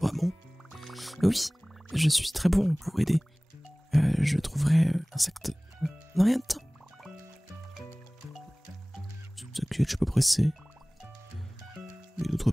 Vraiment. Oui, je suis très bon pour aider. Je trouverai l'insecte dans rien de temps. T'inquiète, je suis pas pressé.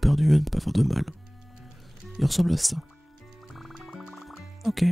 Perdue ne pas faire de mal. Il ressemble à ça. Ok.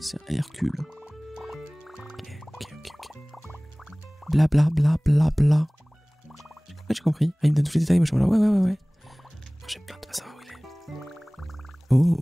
C'est un Hercule. Ok, ok, ok, ok. Bla bla bla bla bla. J'ai compris. Ah, il me donne tous les détails, moi je suis là, ouais, ouais, ouais, ouais. J'ai plein de pas savoir où il est. Oh.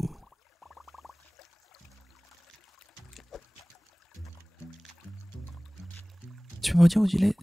Tu peux me dire où il est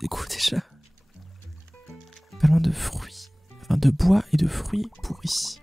bois et de fruits pourris.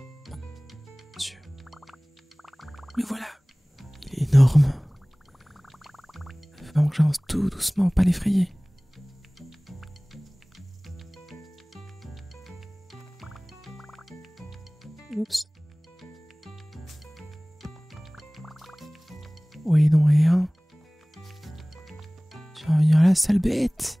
sale bête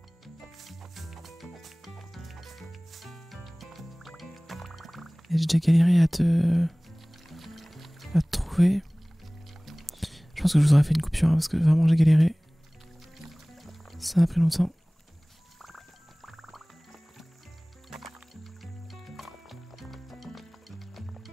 J'ai déjà galéré à te... à te trouver. Je pense que je vous aurais fait une coupure hein, parce que vraiment j'ai galéré. Ça a pris longtemps.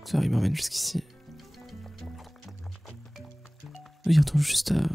Ça, il m'emmène jusqu'ici. Il retourne juste à...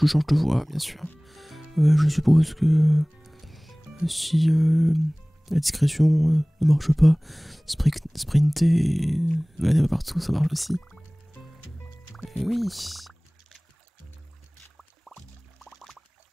Je change de voix, bien sûr. Euh, je suppose que euh, si euh, la discrétion ne marche pas, spri- sprinter et aller partout, ça marche aussi. Eh oui.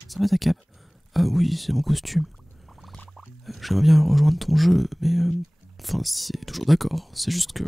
Ça va ta cape? Ah oui, c'est mon costume. J'aimerais bien rejoindre ton jeu, mais enfin, c'est toujours d'accord. C'est juste que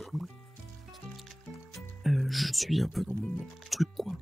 je suis un peu dans mon truc, quoi.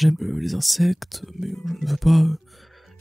J'aime euh, les insectes, mais je ne veux pas euh,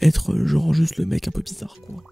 être euh, genre juste le mec un peu bizarre, quoi.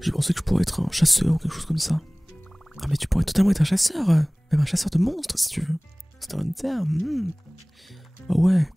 J'ai pensé que je pourrais être un chasseur ou quelque chose comme ça. Ah mais tu pourrais totalement être un chasseur, même un chasseur de monstres si tu veux. C'est un hunter. hmm. Ah ouais.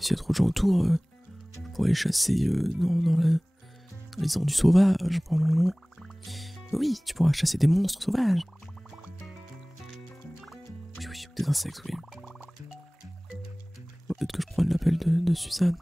S'il y a trop de gens autour, euh, on pourrait les chasser euh, dans, dans, la, dans les endroits du sauvage pendant un moment. Oui, tu pourras chasser des monstres sauvages. Oui, oui, ou des insectes, oui. Prenne l'appel de, Suzanne.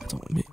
Attends, mais.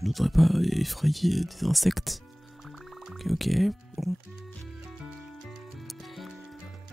Je ne voudrais pas effrayer des insectes. Ok, ok, bon.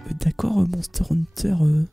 Euh, D'accord, Monster Hunter. euh.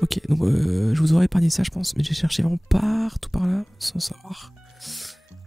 Ok, donc euh, je vous aurais épargné ça, je pense, mais j'ai cherché vraiment partout par là, sans savoir.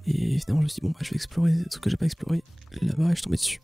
Et finalement, je me suis dit, bon, bah, je vais explorer trucs que j'ai pas exploré là-bas et je suis tombé dessus.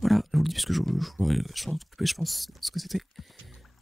Voilà, je vous le dis parce que je, je, je, je, je pense, parce que c'était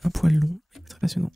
un poil long très passionnant.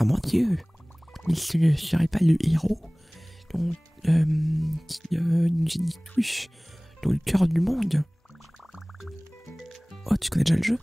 Ah mon dieu Mais ce ne serait pas le héros dont, euh, qui euh, touche dans le cœur du monde. Oh, tu connais déjà le jeu?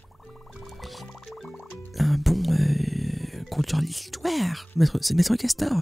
Un bon euh, conteur d'histoire. C'est Maître Castor.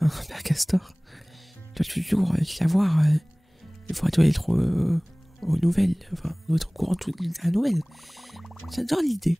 Un père Castor. Tu dois toujours euh, savoir. il faudrait être euh, aux nouvelles. Enfin, doit être au courant de toutes les nouvelles. J'adore l'idée.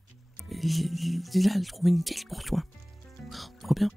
Déjà trouvé une caisse pour toi. Trop bien.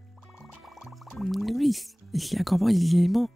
Oui, encore moins des éléments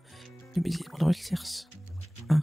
de mes éléments de recherche. Ah.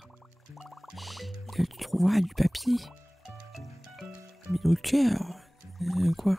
Euh, tu trouveras du papier. Mais au cœur. Euh, quoi?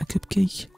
Un cupcake.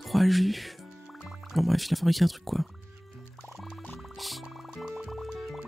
Trois jus. Bon bref, il a fabriqué un truc quoi.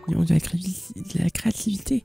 Il y a de la, créativité- de la créativité.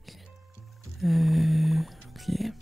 Euh, ok.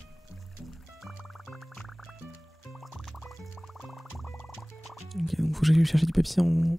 Ok, donc faut que j'aille chercher du papier en...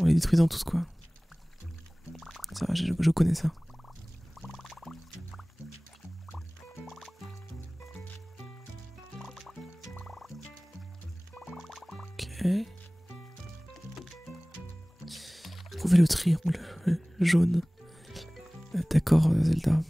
en les détruisant tous quoi. Ça va, je connais ça. Le triangle jaune. Euh, D'accord, Zelda.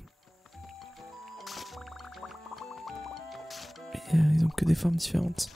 Et, euh, ils ont que des formes différentes.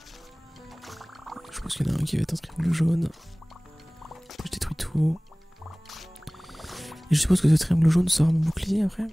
Je pense qu'il y en a un qui va être un triangle jaune. Je détruis tout. Et je suppose que ce triangle jaune sera mon bouclier après.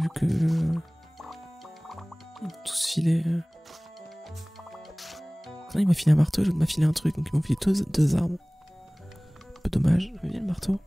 Vu que. euh, Ils m'ont tous filé. euh. Non, il m'a filé un marteau, l'autre m'a filé un truc, donc ils m'ont filé deux armes. Dommage. Viens le marteau.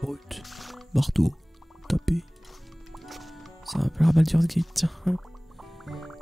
Brut. Marteau. Tapé. Ça m'appellera Baldur's Gate, tiens.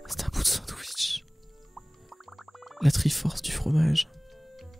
C'est un bout de sandwich. La triforce du fromage.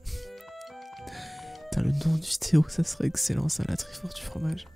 Putain, le nom du vidéo, ça serait excellent, ça, la triforce du fromage.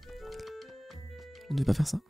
On ne devait pas faire ça.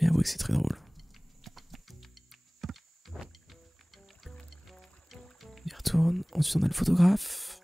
Mais avouez que c'est très drôle. Ensuite, on a le photographe.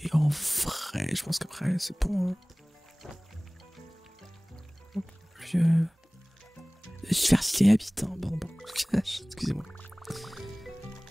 Et en vrai, je pense qu'après, c'est bon. Hein. Euh... Je si habite, hein. Pardon, pardon. Excusez-moi.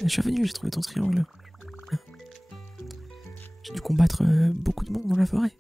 Je suis revenu, j'ai trouvé ton triangle. J'ai dû combattre euh, beaucoup de monde dans la forêt.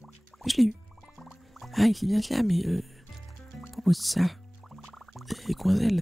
Mais je l'ai eu. Ah, il est bien là, mais... Euh, à propos de ça... Et Coinzel,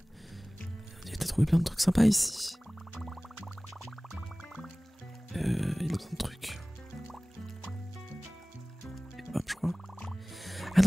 t'as trouvé plein de trucs sympas ici.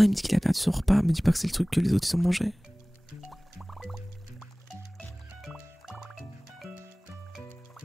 Il me dit qu'il a perdu son repas, mais dis pas que c'est le truc que les autres ils ont mangé.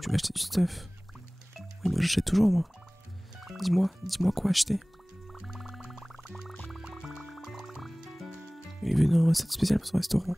Tu m'as acheté du stuff? Oui, moi j'achète toujours, moi. Dis-moi, dis-moi quoi acheter. Il veut une recette spéciale pour son restaurant.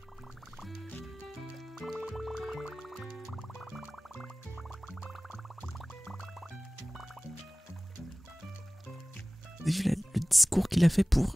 Vu le discours qu'il a fait pour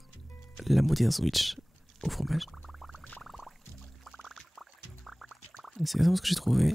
moitié d'un sandwich au fromage C'est exactement ce que j'ai trouvé.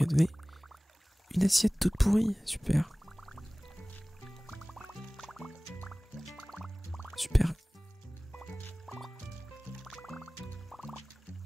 Il donné une assiette toute pourrie. Super. Super.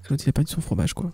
Il a pas son fromage, quoi.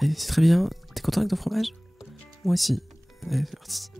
C'est très bien. T'es content avec ton fromage? Moi aussi. Allez, c'est parti.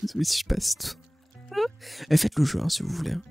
Désolé si je passe Eh, faites le jeu, hein, si vous voulez. hein.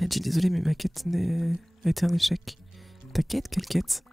Eh, Jill, désolé, mais ma quête a été un échec. Ta quête Quelle quête?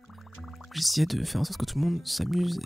J'essayais de faire en sorte que tout le monde s'amuse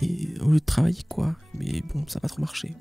et... et au lieu de travailler, quoi. Mais bon, ça n'a pas trop marché.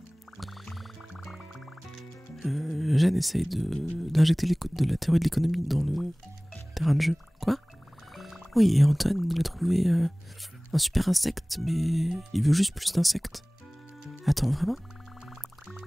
Euh, Jeanne essaye d'injecter de la théorie de l'économie dans le terrain de jeu. Quoi? Oui, et Anton, il a trouvé euh, un super insecte, mais il veut juste plus d'insectes. Attends, vraiment?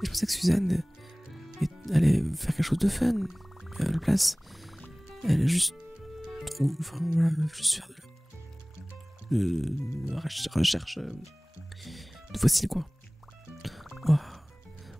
Je pensais que Suzanne est- allait faire quelque chose de fun. À la place, elle a juste... Enfin, voilà, juste faire de la... recherche- recherche euh, de fossiles, quoi. Oh.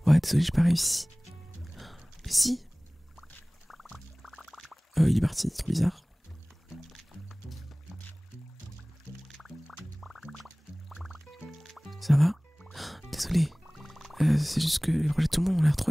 Ouais, désolé, j'ai pas réussi. Mais si. Euh, il est parti, c'est trop bizarre.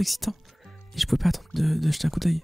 Excitants. Et je pouvais pas attendre de, de jeter un coup d'œil.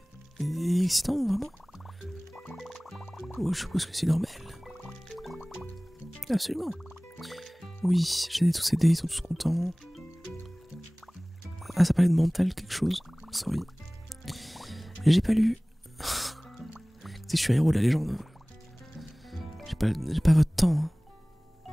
Excitant, vraiment Oh, je suppose que c'est normal. Absolument. Oui, j'ai tous aidés, ils sont tous contents. Ah, ça parlait de mental, quelque chose. Sorry. J'ai pas lu. Si je suis un héros de la légende. J'ai pas, pas votre temps. hein.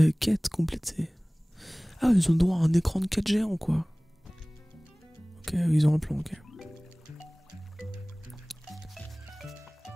Euh, quête complétée. Ah, ils ont droit à un écran de 4 géant, quoi. Ok, ils ont un plan, ok.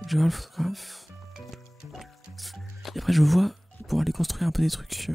Je vois le photographe. Et après, je vois pour aller construire un peu des trucs. euh,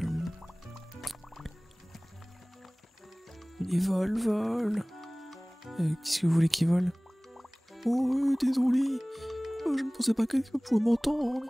Les vols, vols. Euh, Qu'est-ce que vous voulez qu'ils volent? Oh, euh, désolé. Euh, je ne pensais pas que quelqu'un pouvait m'entendre.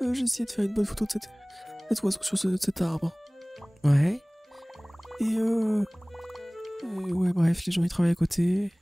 Euh, J'ai essayé de faire une bonne photo de cette, cet oiseau sur ce- cet arbre. Ouais. Et euh... Ouais, bref, les gens ils travaillent à côté.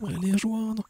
On va les rejoindre.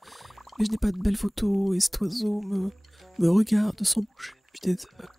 Mais je n'ai pas de belles photos et cet oiseau me, me regarde sans bouger depuis des heures.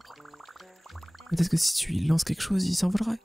Peut-être que si tu lances quelque chose, il s'envolerait.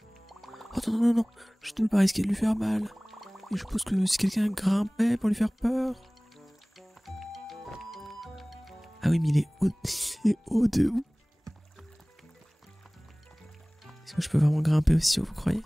Oh non, non, non, non, je ne veux pas risquer de lui faire mal. Et je pense que si quelqu'un grimpait pour lui faire peur. Ah oui, mais il est haut, il est haut de que je peux vraiment grimper aussi haut, vous croyez?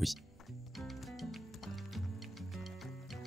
Oui.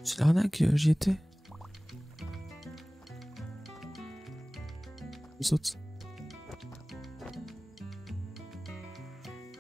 C'est l'arnaque, euh, j'y étais. Je saute.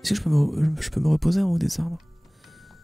Est-ce que je peux, me, je peux me reposer en haut des arbres?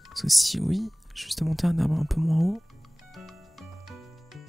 Parce que si oui, je vais juste monter un arbre un peu moins haut.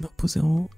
Me reposer en haut.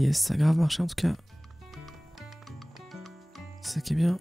Yes, ça a grave marché en tout cas. C'est ça qui est bien.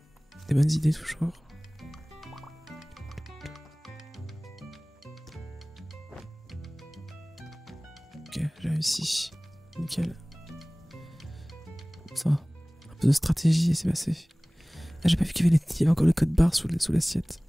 Des bonnes idées toujours. Ok, j'ai réussi. Nickel. Ça va. Un peu de stratégie et c'est passé. Ah, j'ai pas vu qu'il y avait, encore le code barre sous l'assiette.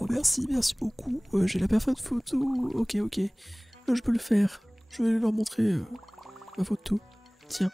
Oh merci, merci beaucoup. Euh, j'ai la parfaite photo. Ok, ok. Euh, je peux le faire. Je vais leur montrer euh, ma photo. Tiens.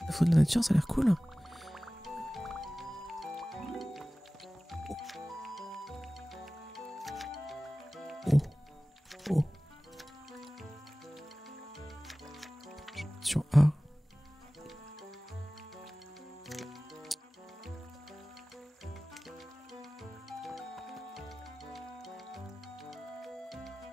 La photo de la nature, ça a l'air cool.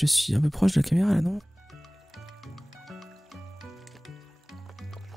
Je suis un peu proche de la caméra là, non?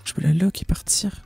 Je peux la lock et partir.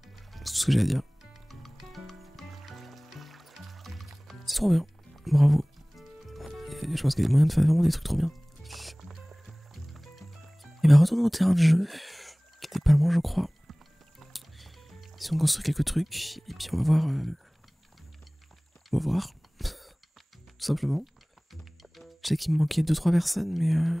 Qu'il me manquait 2-3 personnes, mais euh,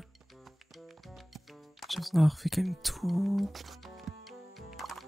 j'ai l'impression d'avoir fait quand même tout.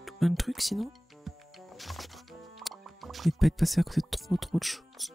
tout plein de trucs sinon. Et de pas être passé à côté de trop trop de choses.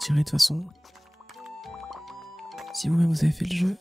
Tirer de toute façon. Si vous-même vous avez fait le jeu.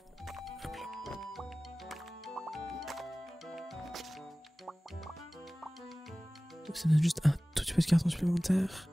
Ça donne juste un tout petit peu de carton supplémentaire.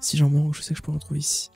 Si j'en manque, je sais que je peux en trouver ici.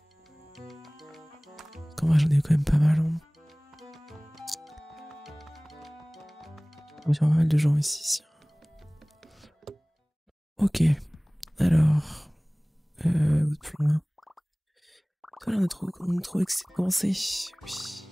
Pas mal. Hein. Il y a pas mal de gens ici. Ok. Alors. Euh, votre plan là. Toi, là, on est trop, on est trop excité de commencer. Oui.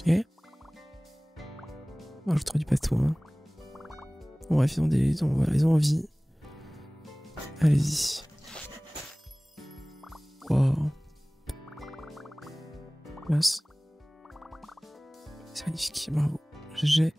Ok. Bon, je traduis pas tout, hein. Bon, bref, ils ont, des, ils ont, voilà, ils ont envie. Allez-y. Wow. C'est magnifique, bravo. GG.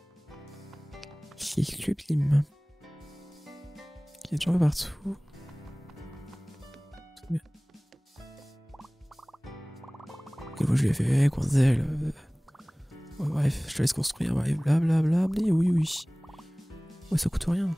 Clip lim. Qui est toujours partout. Tout bien. Quelle fois je lui ai fait, Coinzel. Euh... ouais, bref, je te laisse construire, bref, blablabla. Oui, oui. Ouais, ça coûte rien.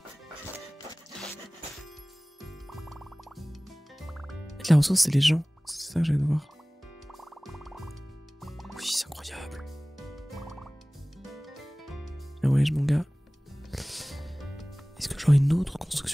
La ressource, c'est les gens. C'est ça que j'ai de voir.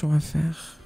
À faire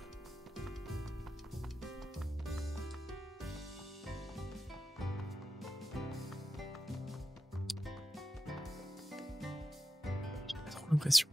J'ai pas trop l'impression.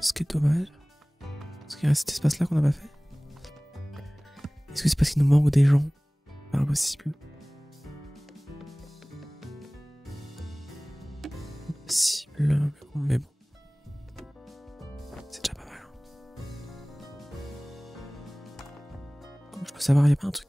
Ce qui est dommage. Parce qu'il reste cet espace-là qu'on n'a pas fait. Est-ce que c'est parce qu'il nous manque des gens?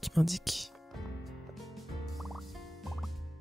Qui m'indique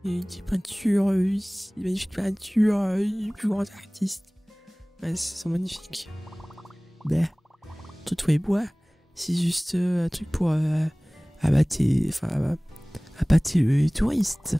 Il peintures, euh, ici, des magnifiques peintures, euh, du plus grand artiste. Ouais, sont magnifiques. Bah, tout toit et bois, c'est juste euh, un truc pour euh, abattre, enfin, abattre les touristes.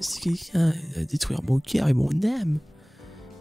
Si quelqu'un a détruire mon cœur et mon âme,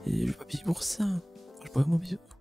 et je vais pas payer pour ça. Je.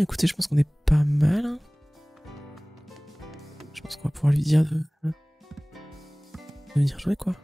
Écoutez, je pense qu'on est pas mal. hein. Je pense qu'on va pouvoir lui dire de, de venir jouer quoi.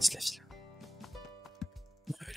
C'est la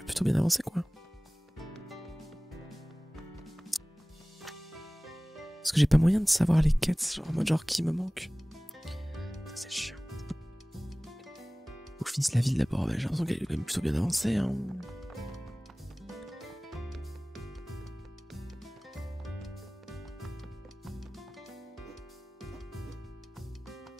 a plutôt bien avancé quoi. Parce que j'ai pas moyen de savoir les quêtes, en mode genre qui me manque. La ville d'abord, j'ai l'impression qu'elle est quand même plutôt bien avancée. Hein.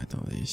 Attendez.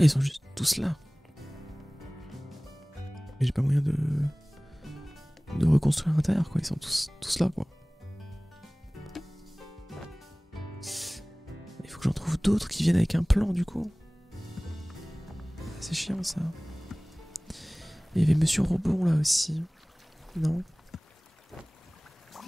Ils sont juste tous là. Mais j'ai pas moyen de. de reconstruire l'intérieur, quoi. Ils sont tous, tous là, quoi. D'autres qui viennent avec un plan, du coup. C'est chiant, ça. Il y avait Monsieur Robon, là, aussi. Non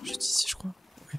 Juste ici, je crois. Ouais.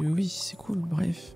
Oui, c'est cool, bref.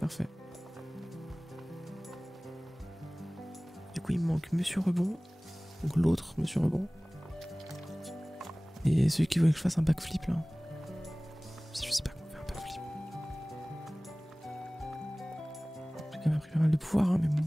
Parfait. Du coup, il me manque Monsieur Rebond. Donc l'autre Monsieur Rebond. Et celui qui voulait que je fasse un backflip là. Je sais pas comment faire un backflip. J'ai quand même pris pas mal de pouvoir, hein, mais bon.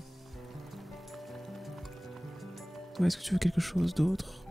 Ouais, est-ce que tu veux quelque chose d'autre?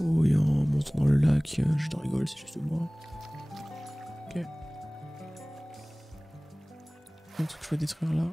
Oh, et en montant dans le lac, je te rigole, c'est juste moi. Ok. Un truc que je peux détruire là.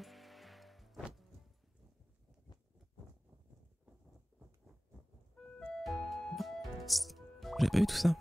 J'avais pas vu tout ça.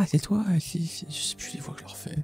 Ah, c'est toi, si, si, je sais plus les fois que je leur fais.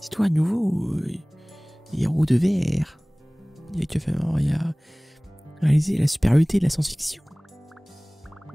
C'est toi à nouveau, euh, héros de verre. Et tu as fait il a réalisé la supériorité de la science-fiction.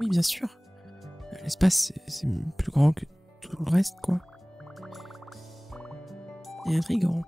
Oui, bien sûr. Euh, L'espace, c'est- plus grand que tout le reste, quoi. Et intriguant.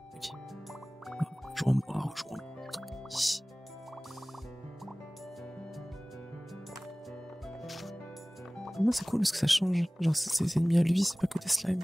C'est cool parce que ça change. Genre, c'est- c'est ennemis à lui, c'est pas que des slimes.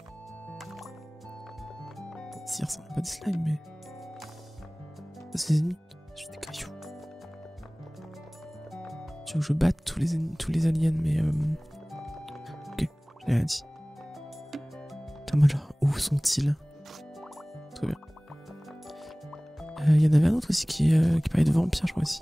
Si, ressemble pas des slimes, mais. Des ennemis. Juste des cailloux. Tu veux que je batte tous les, tous les aliens, mais. Euh... Ok, j'ai rien dit. Putain, genre, où sont-ils? Très bien. Euh, Il y en avait un autre aussi qui, euh, qui parlait de vampire, je crois aussi.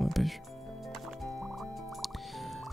On m'a pas vu.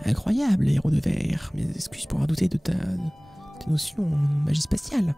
Incroyable, héros de verre. Mes excuses pour avoir douté de ta, tes notions en magie spatiale.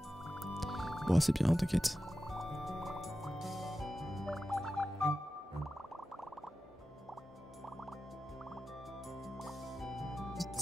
Bon, c'est bien, t'inquiète.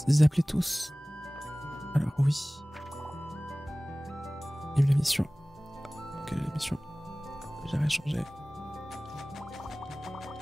Les appelez tous. Alors, oui. Et la mission. Quelle est la mission J'ai changé.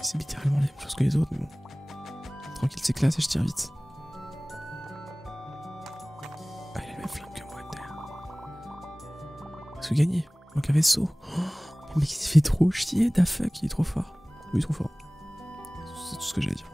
C'est littéralement la même chose que les autres, mais bon. Tranquille, c'est classe et je tire vite. Ah, il a la même flamme que moi, derrière. Est-ce que gagner Donc un vaisseau. Oh, le mec il s'est fait trop chier, da fuck, il est trop fort. Oui, trop fort. C'est tout ce que à dire.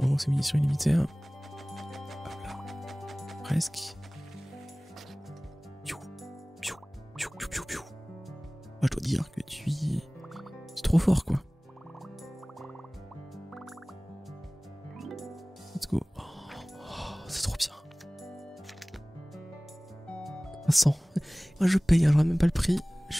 Bon, c'est munitions illimitées. Hein. Hop là. Presque.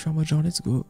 Suis en mode genre, let's go.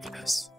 Classe.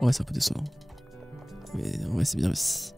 Ouais, c'est un peu décevant. Mais en vrai, c'est bien aussi.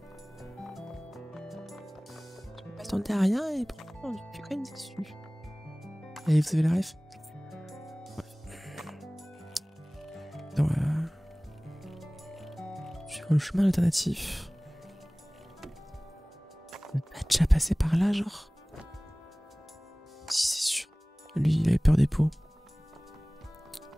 Je m'attendais à rien et pourtant, je suis quand même déçu. Et vous avez la ref? Ouais. Attends, euh... Sur le chemin alternatif. On a déjà passé par là, genre? Ok,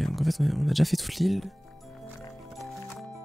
donc en fait, on a, on a déjà fait toute l'île.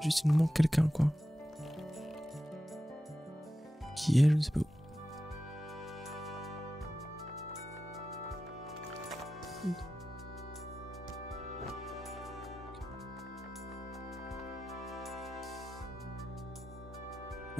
Juste, il nous manque quelqu'un, quoi. Qui est, je ne sais pas où.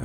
Euh...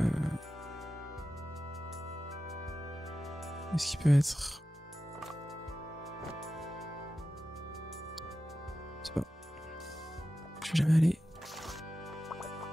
Est-ce qu'il peut être...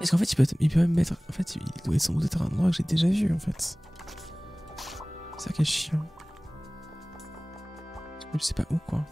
Est-ce qu'en fait il peut, il même mettre... En fait il doit sans doute être un endroit que j'ai déjà vu en fait. C'est ça qui est chiant. Je sais pas où quoi.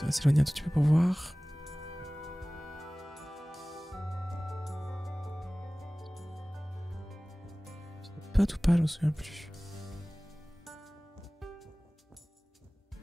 On va s'éloigner un tout petit peu pour voir. Pas ou pas, je me souviens plus.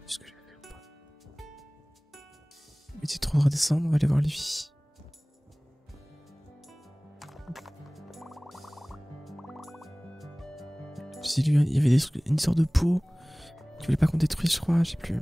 Est-ce que j'ai fait ou pas? Il était trop de redescendre, on va aller voir lui. Il y avait des une sorte de peau qui voulait pas qu'on détruise, je crois, je sais plus.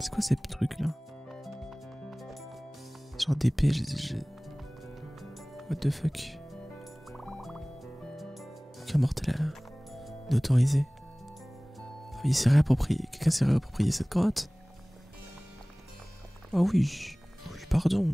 C'est quoi ces trucs là Genre d'épée, j'ai- What the fuck? Qu'un mortel à... autorisé. il s'est réapproprié. Quelqu'un s'est réapproprié cette grotte Ah oui. Oui, pardon.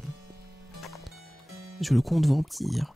Je le compte vampire.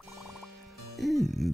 Hmm,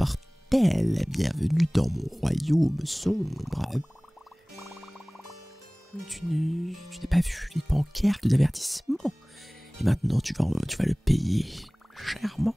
Bartel, bienvenue dans mon royaume sombre. Tu n'es pas vu les pancartes d'avertissement. Et maintenant, tu vas, le payer chèrement.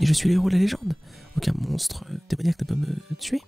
Et je suis le héros de la légende. Aucun monstre euh, démoniaque ne peut me tuer.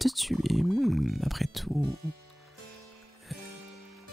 Te tuer, hmm, après tout. Euh,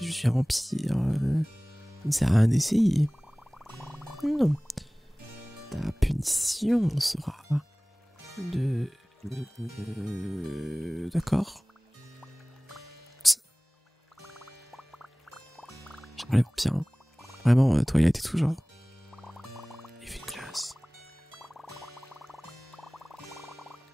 Je suis un vampire. euh, Ça ne sert rien d'essayer. Punition sera de. de- D'accord. J'aimerais bien. hein. Vraiment, euh, Twilight et tout, genre. Il fait une classe.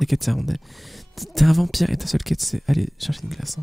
La quête, c'est T'es un vampire et ta seule quête, c'est aller chercher une glace.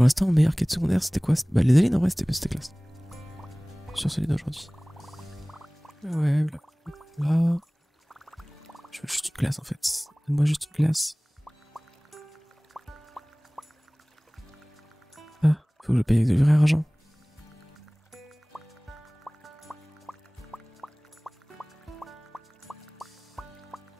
Pour l'instant, meilleure quête secondaire, c'était quoi Bah, les aliens, en vrai, c'était classe. Sur celui d'aujourd'hui. Ouais, là. Je veux juste une glace, en fait. Donne-moi juste une glace. Ah, faut que je paye avec du vrai argent.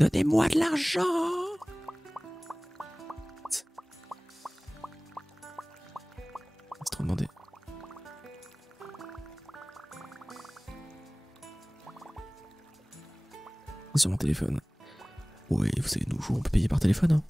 Donnez-moi de l'argent sur mon téléphone. Ouais, vous savez, nous on peut payer par téléphone. Hein.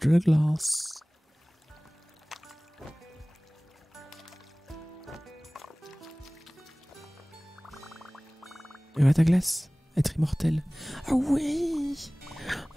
De la glace. Et ouais, ta glace Être immortel. Ah oui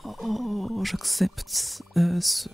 Oh, j'accepte euh, ce,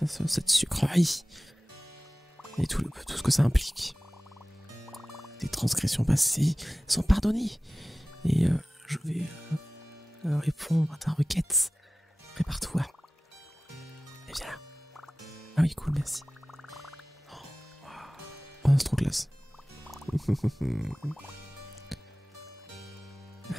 ce- ce- cette sucrerie. Et tout, le- tout ce que ça implique. Les transgressions passées sont pardonnées. Et euh, je vais euh, euh, répondre à ta requête. Prépare-toi. Et viens là. Ah oui, cool, merci. Oh, wow. Oh, c'est trop classe.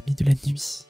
Ami de la nuit.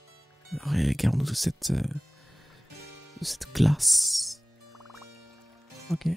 Regarde-nous de cette. euh, de cette glace. Ok.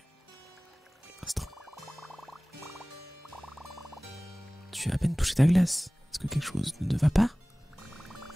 Tu as à peine touché ta glace. Est-ce que quelque chose ne va pas?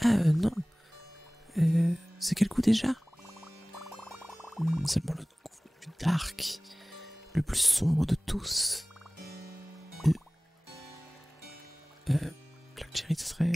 Ah euh, non. Euh, c'est quel coup déjà? Hmm, Seulement le coup plus dark, le plus sombre de tous. Euh, euh, Black Cherry, serait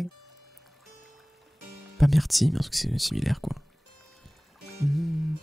pas Myrtille, mais sim- similaire quoi. Hmm.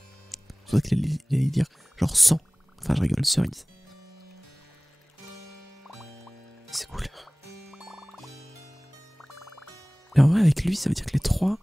Qu'il allait, il allait dire genre 100. Enfin, je rigole, cerise. C'est cool. Et en vrai, avec lui, ça veut dire que les trois.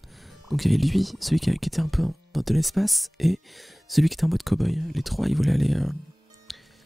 Donc il y avait lui, celui qui, était un peu dans de l'espace, et celui qui était en mode cowboy. Les trois, ils voulaient aller. euh,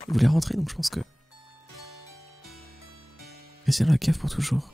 ils voulaient rentrer, donc je pense que. Rester dans la cave pour toujours.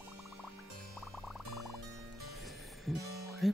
Ouais.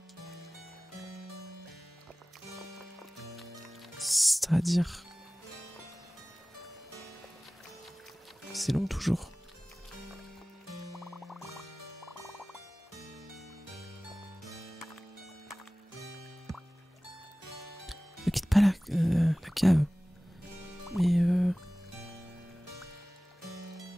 C'est-à-dire. C'est long toujours. Ne quitte pas la, euh, la cave. Mais euh...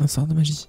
Un sort de magie.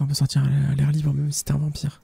On peut sortir à l'air libre même si t'es un vampire.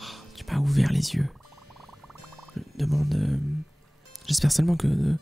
Oh, tu m'as ouvert les yeux. Demande. euh, J'espère seulement que, euh,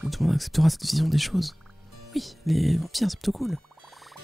que tout le monde acceptera cette vision des choses. Oui, les vampires, c'est plutôt cool.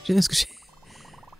J'aime ce que j'ai.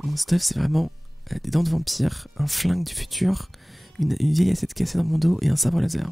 Mon stuff, c'est vraiment euh, des dents de vampire, un flingue du futur, une, une vieille assiette cassée dans mon dos et un sabre laser.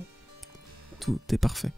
Tout est parfait.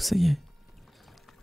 Ça y est.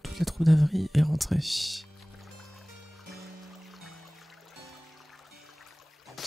Toute la troupe d'Avril est rentrée. Je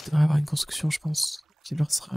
devrais avoir une construction, je pense, qui leur sera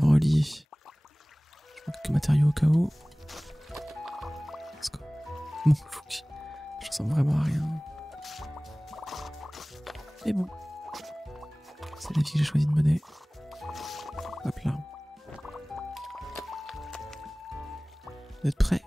relié. Je quelques matériaux au cas où. Let's. Bon. Je ressemble vraiment à rien. Mais bon. C'est la vie que j'ai choisi de mener. Hop là. Vous êtes prêts.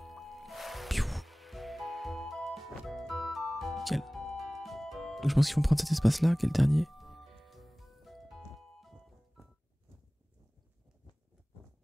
Quel Je pense qu'ils vont prendre cet espace-là, quel dernier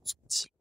sont-ils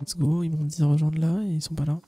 Let's go, ils m'ont dit de rejoindre là et ils sont pas là.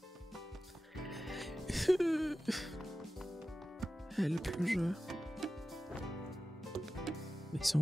Mais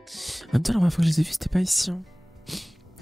ils sont. la première fois que je les ai vus, c'était pas ici. hein.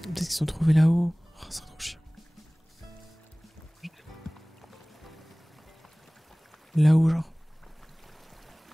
Peut-être qu'ils sont trouvés là-haut. Oh, c'est trop chiant. Là-haut, genre.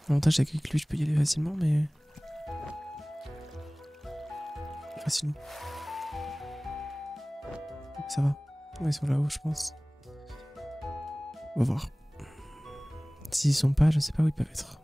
L'avantage, c'est qu'avec lui, je peux y aller facilement, mais. Facilement. Ça va. Ils sont là-haut, je pense. On va voir. S'ils sont pas, je sais pas où ils peuvent être.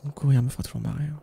De courir me fera toujours marrer. hein.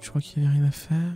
Je crois qu'il y avait rien à faire.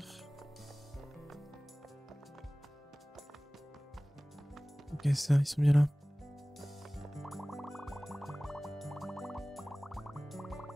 Ok, ça, ils sont bien là.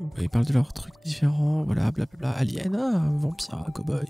Bah, ils parlent de leurs trucs différents, voilà, blablabla. Alien, ah, vampire, cowboy.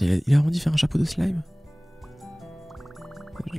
Il a, il a vraiment dit faire un chapeau de slime.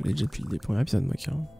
Déjà depuis le premier épisode, moi, carrément.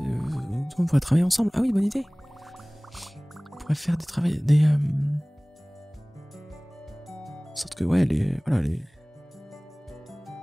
Euh, on pourrait travailler ensemble. Ah oui, bonne idée. On pourrait faire des travaux, des. Euh... Sorte que, ouais, les. Voilà, les.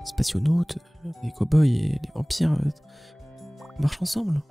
Spationautes, euh, les cowboys et les vampires euh, marchent ensemble.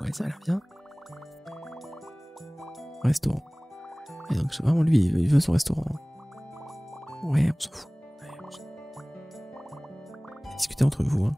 Ouais, ça a l'air bien. Restaurant. Et donc, c'est vraiment lui, il veut son restaurant. Ouais, on s'en fout. Entre vous, hein.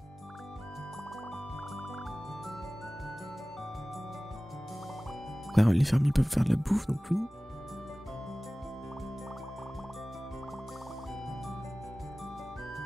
Les fermiers peuvent faire de la bouffe, donc oui.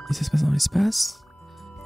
Et ça se passe dans l'espace?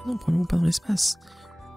Non, probablement pas dans l'espace.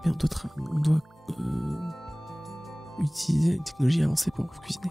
Mais on doit, on doit euh, utiliser une technologie avancée pour cuisiner.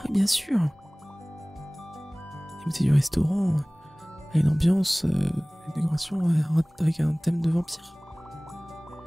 Ah, bien sûr c'est du restaurant à une ambiance, euh, avec un thème de vampire.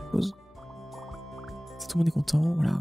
Suppose. Si tout le monde est content, voilà.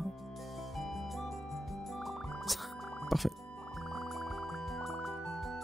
Parfait.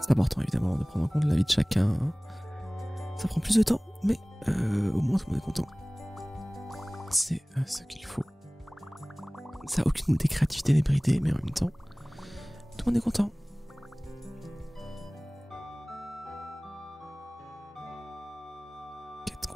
C'est important évidemment de prendre en compte la vie de chacun. hein. Ça prend plus de temps, mais euh, au moins tout le monde est content. C'est euh, ce qu'il faut. Ça a aucune des créativités n'est bridée, mais en même temps, tout le monde est content.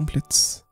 Complète.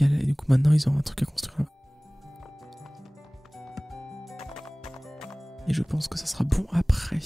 Et du coup, maintenant, ils ont un truc à construire là. Et je pense que ça sera bon après.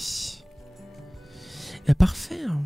Et parfait. hein.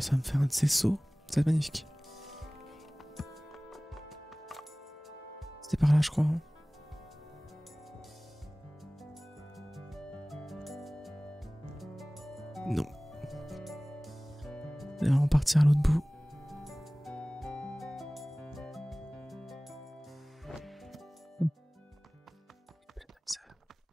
Ça va me faire un de ces sauts. C'est magnifique.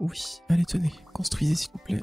Oui, allez, tenez, construisez s'il vous plaît.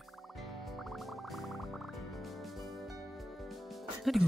Allez, go.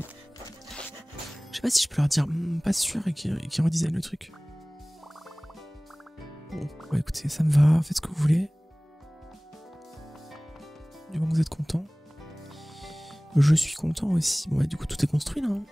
Je sais pas si je peux leur dire, hmm, pas sûr, et qu'ils redesignent le truc. Bon, bah écoutez, ça me va, faites ce que vous voulez. Du moment vous êtes content. Je suis content aussi. Bon, bah, du coup, tout est construit là. hein.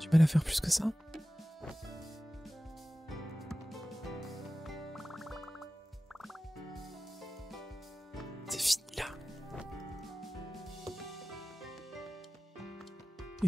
Du mal à faire plus que ça.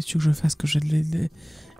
tu que je fasse que je l'aide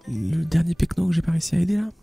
le dernier pecno que j'ai pas réussi à aider là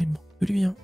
Il manque de lui hein.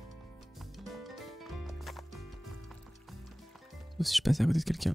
Sauf si je passe à côté de quelqu'un.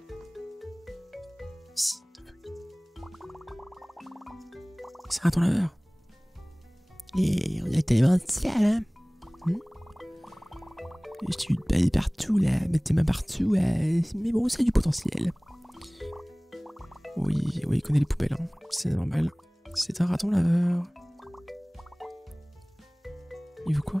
Il veut quoi?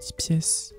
10 pièces.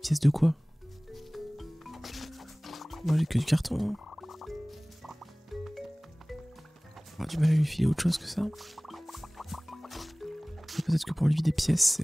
Pièces de quoi? Moi j'ai que du carton. Hein. J'aurais du mal à lui filer autre chose que ça. Peut-être que pour lui des pièces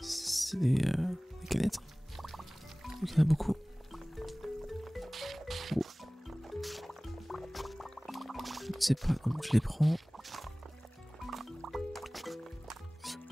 c'est euh, des, euh, des canettes. Il y en a beaucoup. sais pas, je les prends.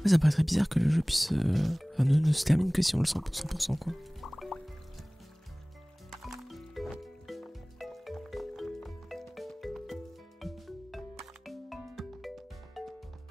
Ça me paraîtrait bizarre que le jeu puisse. Euh, enfin, ne, se termine que si on le sent pour 100% quoi.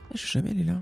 Ah, je suis jamais allé là.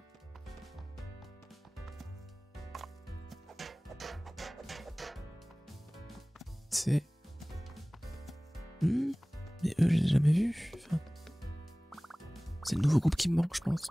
qui me manque, je pense.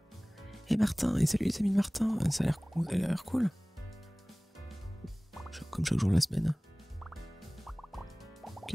Et Martin, et salut les amis de Martin, euh, ça a l'air cool. Cool. Comme chaque jour de la semaine. Ok.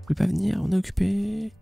Je peux pas venir, on est occupé.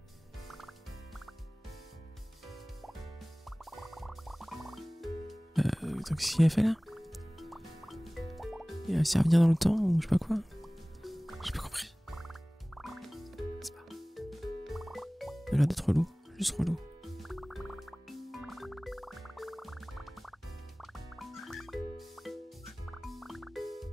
Euh, donc, qu'est-ce qu'il a fait là? Il a réussi à revenir dans le temps ou je sais pas quoi. Ça a l'air d'être relou, juste relou.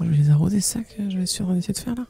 Je vais les arroser, ça que j'avais sûrement d'essayer de faire là.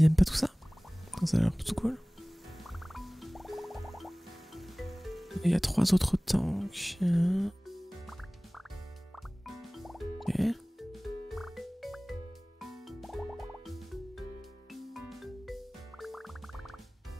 Ils aiment pas tout ça Ça a l'air plutôt cool. Il y a trois autres tanks. Ok.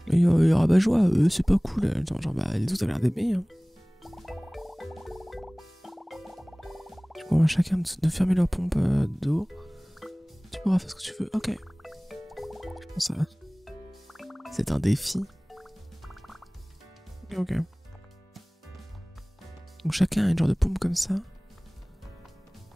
Il y aura pas joie, euh, c'est pas cool. Genre, genre bah, les avaient l'air d'aimer. Hein. À chacun de fermer leur pompe euh, d'eau. Tu pourras faire ce que tu veux. Ok ça va. C'est un défi. Ok. Donc chacun a une genre de pompe comme ça.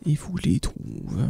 Et vous les trouvez.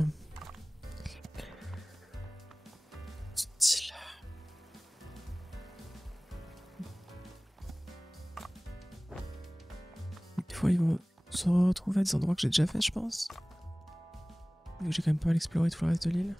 Des fois ils vont se retrouver à des endroits que j'ai déjà fait je pense. J'ai quand même pas mal exploré tout le reste de l'île.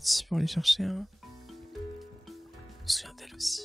parti pour aller chercher un. On se souvient d'elle aussi.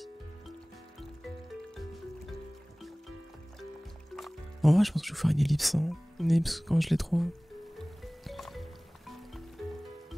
En vrai, je pense que je vais faire une ellipse. Hein. Une ellipse quand je les trouve.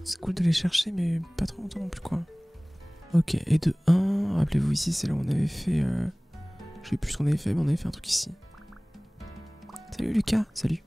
C'est cool de les chercher, mais pas trop longtemps non plus, quoi. Ok, et de 1, rappelez-vous ici, c'est là où on avait fait. Euh, je sais plus ce qu'on avait fait, mais on avait fait un truc ici. Salut Lucas, salut.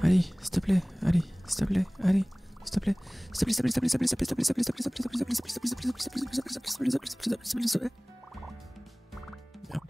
Allez, s'il te plaît, allez, s'il te plaît, allez s'il te plaît. S'il te plaît, s'il te plaît, s'il te plaît, s'il te plaît, s'il te plaît, s'il te plaît, s'il te plaît, s'il te plaît, s'il te plaît, s'il te plaît, Merde,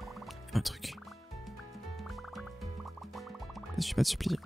un truc. Je suis pas de supplier.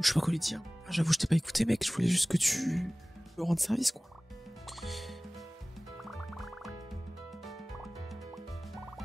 Je sais pas quoi lui dire. J'avoue, je t'ai pas écouté, mec. Je voulais juste que tu me rendes service, quoi.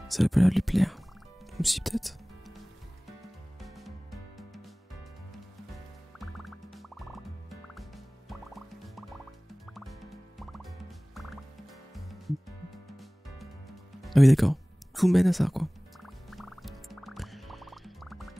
Ça n'a pas l'air de lui plaire si peut-être Ah oui d'accord. Tout mène à ça quoi.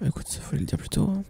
Ah, écoute, ça fallait le dire plus tôt. Hein.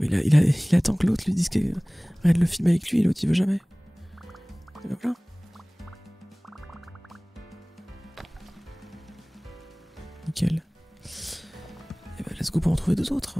Il, a, il, a, il attend que l'autre lui dise qu'il le film avec lui et l'autre il veut jamais. En trouver deux autres.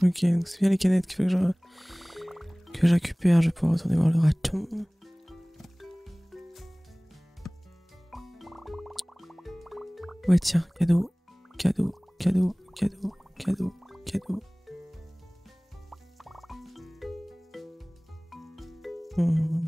Ok, donc c'est bien les canettes que je, que je récupère. Je vais pouvoir retourner voir le raton. Ouais, tiens, cadeau, cadeau, cadeau, cadeau, cadeau, cadeau. Hmm.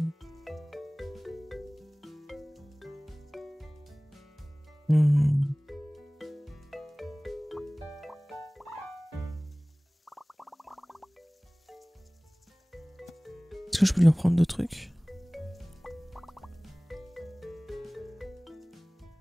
Je peux lui en prendre d'autres trucs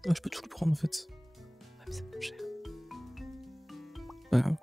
Ah, Je peux tout lui prendre en fait. Ah, mais ça coûte cher. Grave.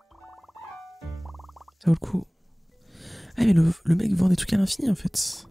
Ça vaut le coup. Ah, mais le, le mec vend des trucs à l'infini en fait.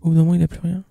Au bout d'un moment, il a plus rien.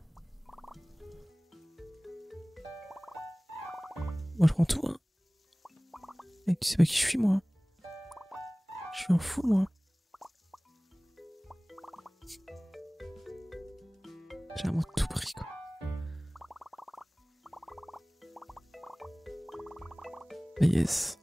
Moi, je prends tout, hein. Mec, tu sais pas qui je suis, moi. Je suis un fou, moi. J'ai vraiment tout pris, quoi. Ah, yes.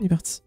Il est parti.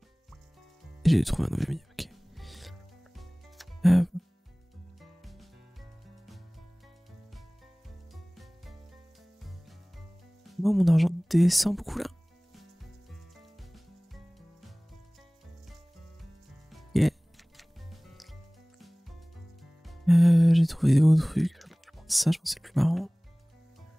J'ai trouvé un nouvel ami, ok. Euh... Moi, mon argent descend beaucoup là.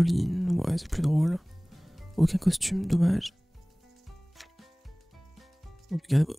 Ouais, c'est plus drôle. Aucun costume, dommage.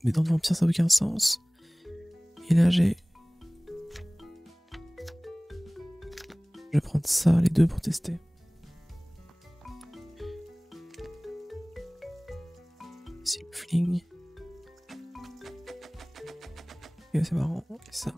Mais dans le vampire, ça n'a aucun sens. Et là, j'ai. Je vais prendre ça, les deux, pour tester. C'est le fling. Et c'est marrant. Et ça.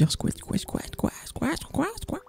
Dire squat, squat, squat, squat, squat, squat, squat.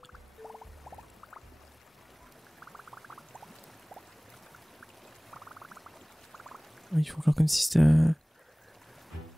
Il faut faire comme si c'était euh,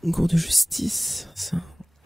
une cour de justice. Ça.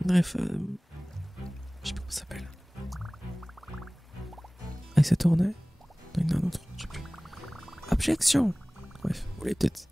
Bref, euh, je sais pas comment ça s'appelle. Ah, ça tournait Non, il y en a un autre, je sais plus. Objection Bref, vous voulez peut-être.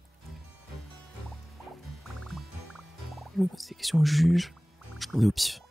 Je me pose des questions au juge. Je demandais au pif.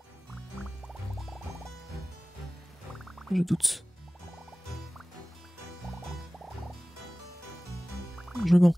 Je doute. Je mens.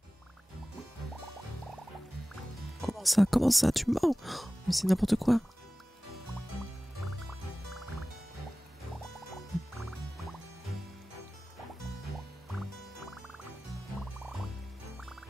Comment ça Comment ça Tu mens Mais c'est n'importe quoi.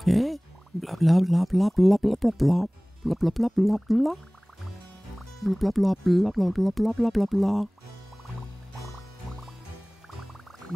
Ok. Bla bla bla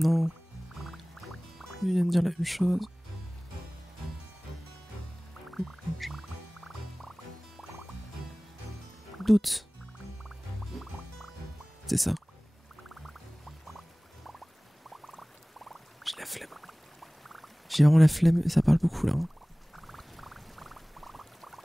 Non. Il vient de dire la même chose. Doute. C'est ça. J'ai la flemme. J'ai vraiment la flemme, ça parle beaucoup là.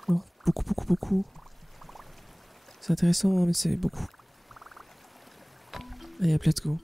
hein. Beaucoup, beaucoup, beaucoup. C'est intéressant, hein, mais c'est beaucoup. Allez, hop, let's go.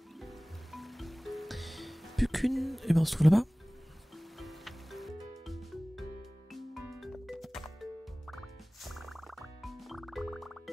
On se trouve là-bas.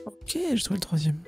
Ok, j'ai trouvé le troisième.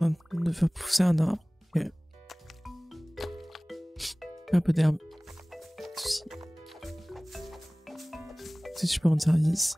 Un- De faire pousser un arbre. Ok. Un peu d'herbe. Si je peux rendre service.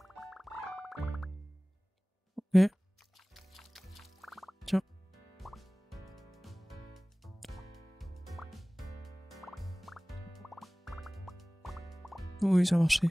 Oui, ça a marché.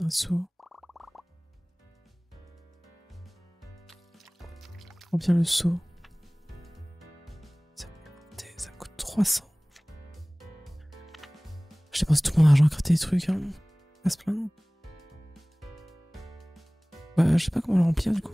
Un saut. Remplir le seau. Ça ça coûte 300. J'ai dépensé tout mon argent à gratter des trucs. Hein. Se plaindre. Bah, je sais pas comment le remplir du coup.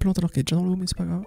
Plante alors qu'elle est déjà dans l'eau, mais c'est pas grave.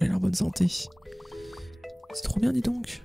Elle l'air en bonne santé. C'est trop bien, dis donc.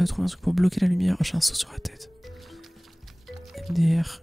Euh, trouver un truc pour bloquer la lumière. Ah, j'ai un saut sur la tête. MDR.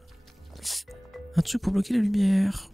Un truc pour bloquer la lumière.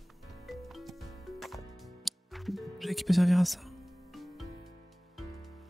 J'ai qui peut servir à ça?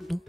Non.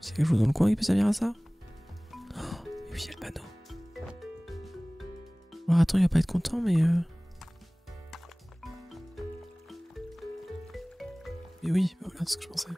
C'est quelque chose dans le coin qui peut servir à ça? Attends, il va pas être content, mais... Euh... Mais oui, voilà ce que je pensais.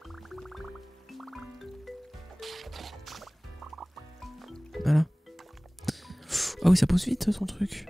Voilà. Ah oui, ça pose vite son truc.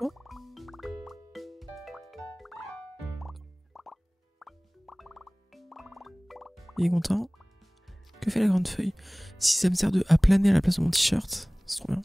Oh. Il est content. Que fait la grande feuille? Si ça me sert de, à planer à la place de mon t-shirt, c'est trop bien.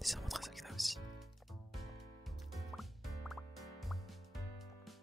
C'est vraiment très agréable aussi.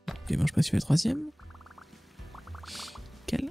Ok, bon, je passe sur le troisième. Quel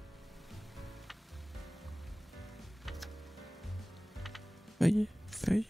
Feuille, feuille,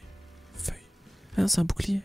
feuille. Ah non, c'est un bouclier.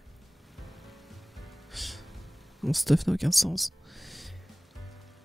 Mon stuff n'a aucun sens.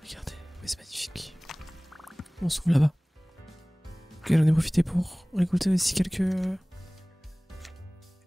Regardez, mais c'est magnifique. On se trouve là-bas. J'en ai profité pour récolter aussi quelques euh,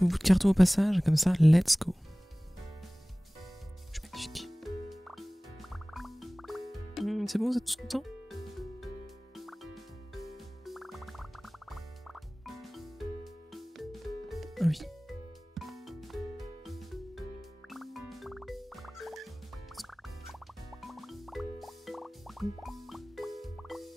bouts de carton au passage. Comme ça, let's go.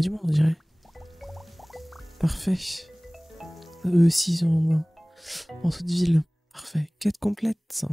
Du monde on dirait. Parfait. Eux aussi ils sont en toute ville. Parfait. Quête complète.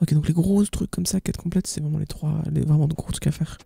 Ok, donc les gros trucs comme ça, quête complète, c'est vraiment les trois, les vraiment de gros trucs à faire.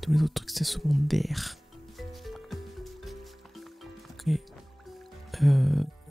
Tous les autres trucs, c'est secondaire. Ok. Euh,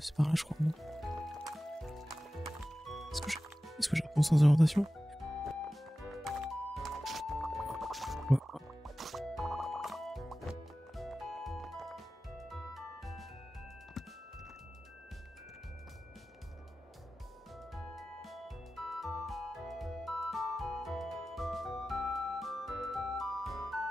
c'est par là, je crois, non? Est-ce que j'ai est-ce que j'ai un bon sens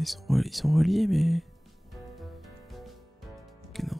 Ils sont, ils sont reliés, mais. Ok, non.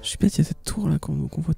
Je sais pas s'il y a cette tour là qu'on voit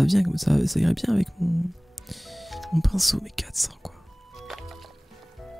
Ça va bien comme ça, ça irait bien avec mon, mon pinceau, mais 400 quoi.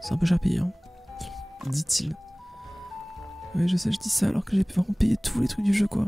C'est un peu cher payé, hein, dit-il. Oui, je sais, je dis ça alors que j'ai pu vraiment payer tous les trucs du jeu quoi.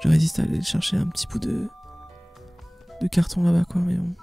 Je résiste à aller chercher un petit bout de, de carton là-bas quoi, mais bon.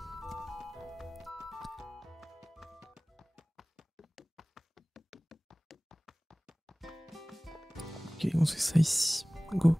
Ok, on fait ça ici. Go.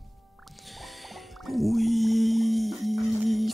Oui,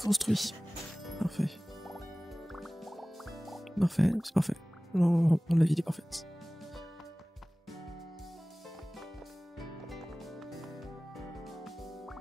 construit. Parfait. Parfait, c'est parfait. On, la vie est parfaite.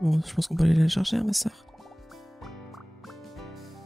Bon, je pense qu'on peut aller la chercher, hein, ma soeur.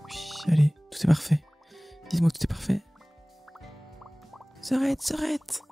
Oui, allez, tout est parfait. Dis-moi que tout est parfait. S'arrête, s'arrête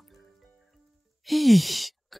Hé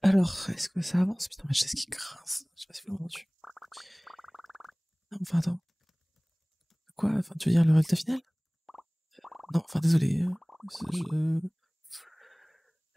Alors, est-ce que ça avance? Putain, ma chaise qui grince. Je sais pas si vous l'avez entendu. Non, enfin, attends. Quoi Enfin, tu le résultat final? Non, enfin, désolé. hein. Je...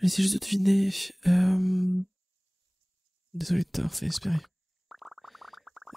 J'essaie juste de deviner. Euh... Désolé de t'avoir fait espérer.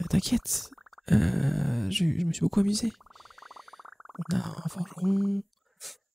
Euh, T'inquiète. Euh, je, me suis beaucoup amusé. On a un forgeron,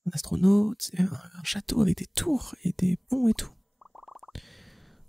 un astronaute, un, château avec des tours et des ponts et tout.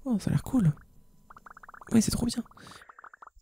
Oh, ça a l'air cool. Ouais, c'est trop bien.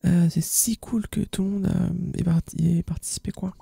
Euh, c'est si cool que tout le monde euh, ait participé, quoi.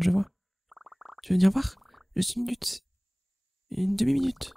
Je vois. Tu veux venir voir? Juste une minute. Une demi-minute.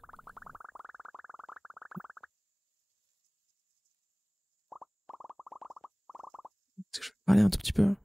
Est-ce que je peux parler un tout petit peu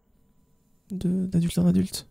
d'adulte en adulte?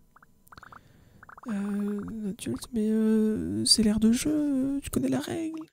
Euh, adulte, mais euh, c'est l'air de jeu, tu connais la règle.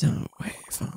Bien, ouais, enfin.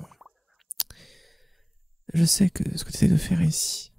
Je sais que ce que tu essaies de faire ici.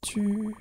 Tu.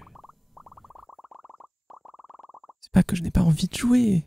Pas que je n'ai pas envie de jouer.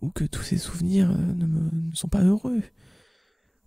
Ou que tous ces souvenirs euh, ne, me, sont pas heureux.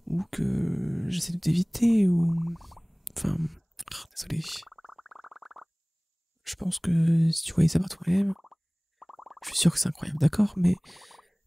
Ou que j'essaie de t'éviter. Ou. Enfin. ah, désolé. Je pense que si tu voyais ça par toi-même. Je suis sûr que c'est incroyable, d'accord, mais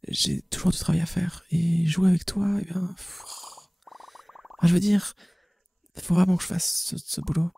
j'ai toujours du travail à faire. Et jouer avec toi, eh bien. je veux dire, faut vraiment que je fasse ce, ce boulot.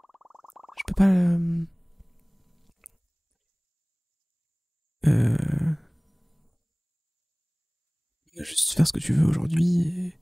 Je peux pas. euh, euh, juste faire ce que tu veux aujourd'hui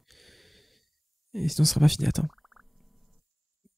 et, sinon ce sera pas fini. Attends.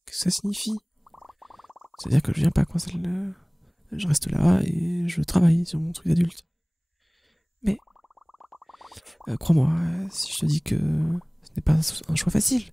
Qu'est-ce que ça signifie? C'est-à-dire que je viens pas ça le... Je reste là et je travaille sur mon truc d'adulte. Mais, euh, crois-moi, si je te dis que ce n'est pas un choix facile,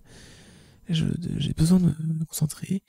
j'ai besoin de me concentrer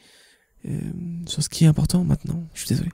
euh, sur ce qui est important maintenant. Je suis désolé.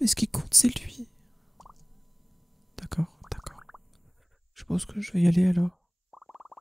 Mais ce qui compte, c'est lui. D'accord, d'accord. Je pense que je vais y aller alors.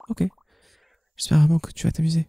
Ok. J'espère vraiment que tu vas t'amuser.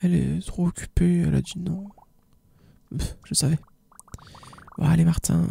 Elle est trop occupée, elle a dit non. Je savais. Bon, allez, Martin.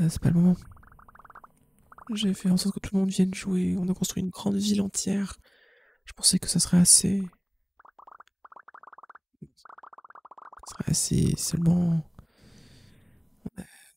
Euh, c'est pas le moment. J'ai fait en sorte que tout le monde vienne jouer. On a construit une grande ville entière. Je pensais que ça serait assez. Assez seulement.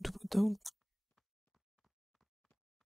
Double down.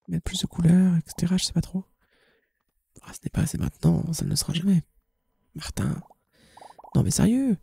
Mettre plus de couleurs, etc. Je sais pas trop. Ah, ce n'est pas assez maintenant, ça ne le sera jamais. Martin. Non mais sérieux.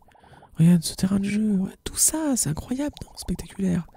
Regarde ce terrain de jeu, tout ça, c'est incroyable, non, spectaculaire.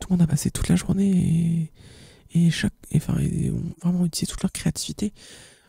Tout le monde a passé toute la journée et, et chaque, enfin, et ont vraiment utilisé toute leur créativité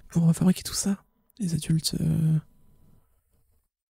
pour fabriquer tout ça. Les adultes euh,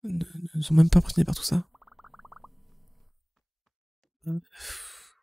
ne, sont même pas impressionnés par tout ça. Euh,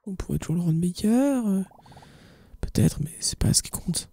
On pourrait toujours le rendre meilleur, euh, peut-être, mais c'est pas ce qui compte.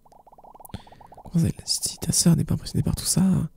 Si ta sœur n'est pas impressionnée par tout ça,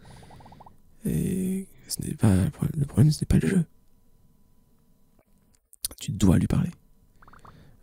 et ce n'est pas le problème, ce n'est pas le jeu. Tu dois lui parler.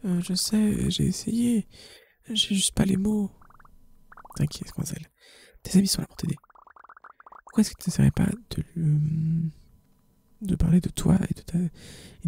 Euh, je sais, j'ai essayé. J'ai juste pas les mots. T'inquiète, Gonzelle. Tes amis sont là pour t'aider. Pourquoi est-ce que tu n'essaierais pas de lui- de parler de toi et, de ta, et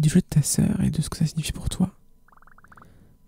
du jeu de ta sœur et de ce que ça signifie pour toi?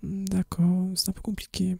Hmm, D'accord, c'est un peu compliqué.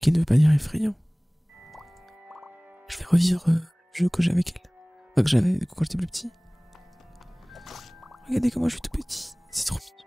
Qui ne veut pas dire effrayant? Je vais revivre euh, le jeu que j'ai avec elle. Enfin, que j'avais quand j'étais plus petit. Regardez comment je suis tout petit. C'est trop mignon.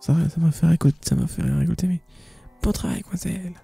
Ça m'a fait récolter, ça m'a récolter, mais bon travail, elle.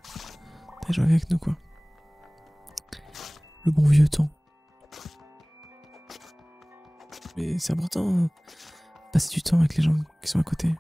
T'as joué avec nous, quoi. Le bon vieux temps. Mais c'est important, hein, passer du temps avec les gens qui sont à côté.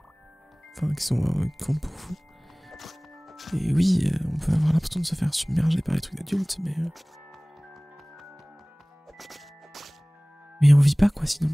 Enfin, qui sont euh, qui comptent pour vous. Et oui, euh, on peut avoir l'impression de se faire submerger par les trucs d'adultes, mais. euh, Mais on vit pas, quoi, sinon.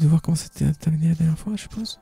De voir comment c'était terminé la dernière fois, je suppose.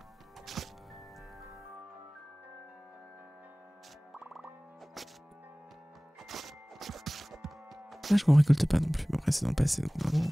Là, je ne récolte pas non plus. Après, c'est dans le passé, donc vraiment,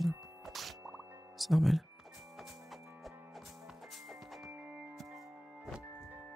c'est normal.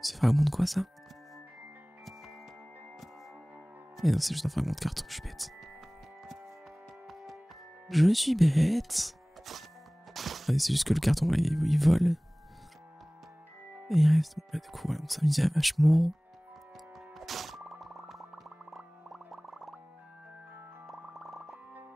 C'est fragment de quoi ça? Et non, c'est juste un fragment de carton, je suis bête. Je suis bête. C'est juste que le carton il, il vole. Et il reste. Ouais, du coup, voilà, on s'amusait vachement.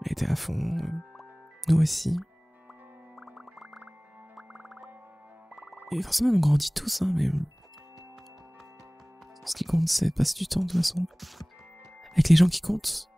Était à fond. euh, Nous aussi. Et forcément, on grandit tous, hein, mais. euh, Ce qui compte, c'est passer du temps, de toute façon. Avec les gens qui comptent.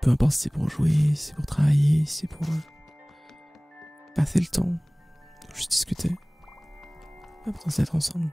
Peu importe si c'est pour jouer, si c'est pour travailler, si c'est pour. euh, passer le temps. Juste discuter. L'important, c'est d'être ensemble.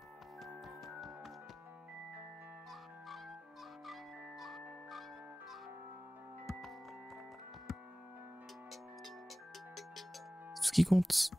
Tout ce qui compte.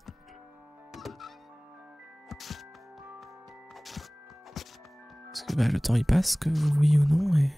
Parce que bah, le temps il passe, que oui ou non, et.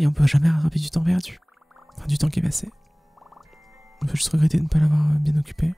Et on peut jamais rattraper du temps perdu. Enfin, du temps qui est passé. Peut juste regretter de ne pas l'avoir euh, bien occupé.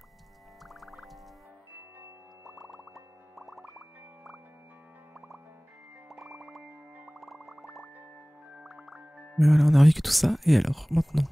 Mais voilà, on a vécu tout ça, et alors, maintenant?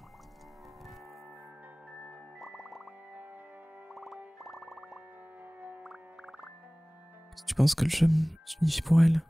Tu penses que le jeu signifie pour elle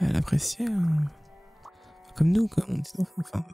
Elle appréciait, hein. comme nous, quoi, on enfants, enfin,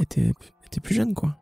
était, elle était plus jeune, quoi.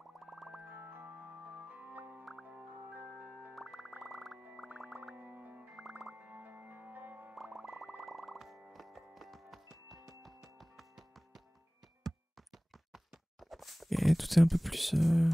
Un peu plus. Euh...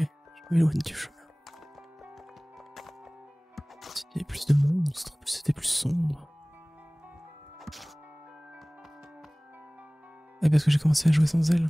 eh, je m'éloigne du chemin. C'était plus de monstres, c'était plus sombre. Et parce que j'ai commencé à jouer sans elle.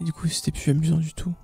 Et du coup, c'était plus amusant du tout.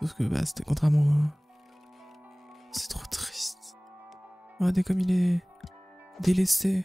Parce que bah, c'était contrairement. à- C'est trop triste. Regardez comme il est délaissé.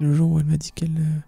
Le jour où elle m'a dit qu'elle euh,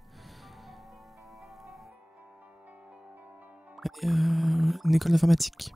à une école d'informatique.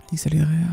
Elle que ça l'aiderait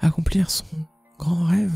à, accomplir son grand rêve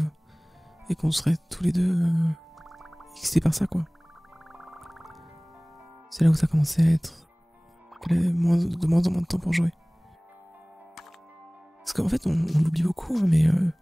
et qu'on serait tous les deux euh, excités par ça, quoi. C'est là où ça commençait à être. qu'elle avait de moins en moins de temps pour jouer. Parce qu'en fait, on, on l'oublie beaucoup, hein, mais euh,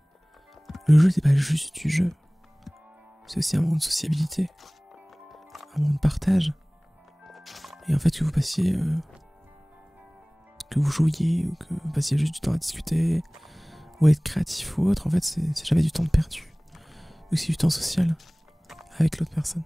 le jeu, c'est pas juste du jeu. C'est aussi un moment de sociabilité, un moment de partage. Et en fait, que vous passiez. euh, que vous jouiez, ou que vous passiez juste du temps à discuter, ou à être créatif ou autre, en fait, c'est c'est jamais du temps perdu. Aussi du temps social avec l'autre personne.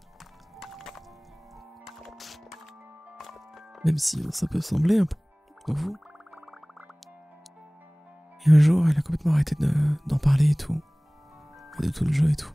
Même si ça peut sembler un peu pour vous. Et un jour, elle a complètement arrêté de- d'en parler et tout. De tout le jeu et tout.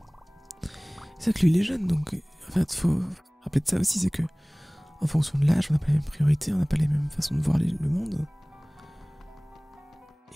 C'est que lui, il est jeune, donc en fait, faut rappeler de ça aussi, c'est que en fonction de l'âge, on n'a pas les mêmes priorités, on n'a pas les mêmes façons de voir le monde.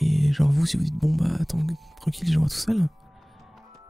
Et genre vous, si vous dites bon bah attends, tranquille, je vois tout seul,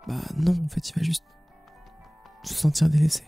bah non, en fait, il va juste se sentir délaissé.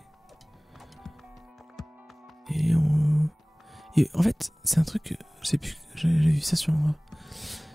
Et on... Et en fait, c'est un truc, je sais plus, j'ai vu ça sur.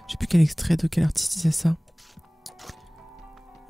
Je sais plus quel extrait de quel artiste disait ça.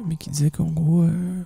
Mais qui disait qu'en gros... euh,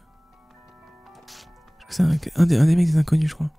C'est un, des, mecs des inconnus, je crois.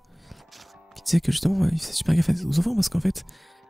Qui disait que justement, il fait super gaffe aux enfants parce qu'en fait...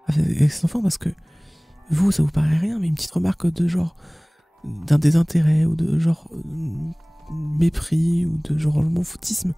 Avec ses enfants parce que vous, ça vous paraît rien, mais une petite remarque de genre... D'un désintérêt ou de genre... euh, mépris ou de genre m'en foutisme.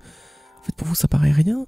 En fait, pour vous, ça paraît rien.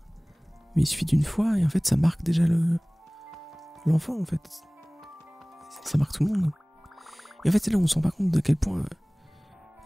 Mais il suffit d'une fois et en fait ça marque déjà le l'enfant en fait. Ça marque tout le monde. Et en fait c'est là où on se rend pas compte de quel point euh,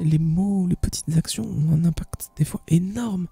les mots, les petites actions ont un impact des fois énorme.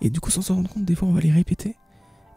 Et du coup sans s'en rendre compte, des fois on va les répéter.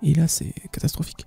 Et là c'est catastrophique.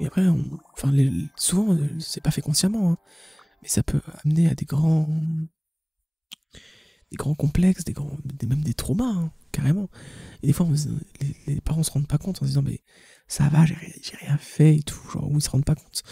Et après, on, enfin, souvent, c'est pas fait consciemment, hein, mais ça peut amener à des grands, des grands complexes, des grands, même des traumas, hein, carrément. Et des fois, les, les parents se rendent pas compte en se disant, mais ça va, j'ai rien, fait et tout, ou ils se rendent pas compte.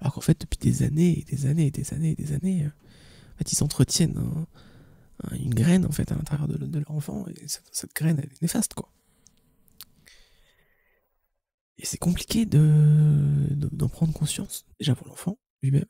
Alors qu'en fait, depuis des années et des années et des années et des années, euh, en fait, ils un- une graine, en fait, à l'intérieur de, de leur enfant, et cette, graine, elle est néfaste, quoi. Et c'est compliqué de de- d'en prendre conscience, déjà pour l'enfant lui-même.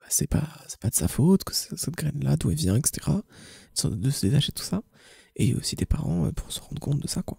bah, c'est pas, c'est pas de sa faute, que cette graine-là, d'où elle vient, etc. De se détacher tout ça. Et aussi des parents euh, pour se rendre compte de ça, quoi.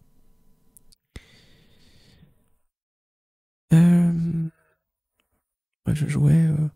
Euh, je jouais euh,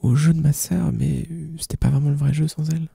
au jeu de ma sœur, mais euh, c'était pas vraiment le vrai jeu sans elle.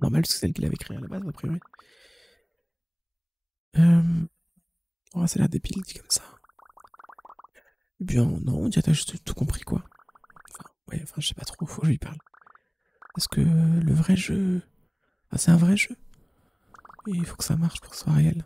Normal, parce que c'est elle qui l'avait créé à la base, a priori. Euh, oh, l'air débile dit comme ça. Eh bien, non, on que t'as juste tout compris, quoi. Enfin, ouais, enfin, je sais pas trop, faut que je lui parle. Est-ce que le vrai jeu. Ah, c'est un vrai jeu. Et il faut que ça marche pour que ce soit réel.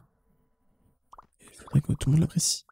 Et il faudrait que tout le monde l'apprécie.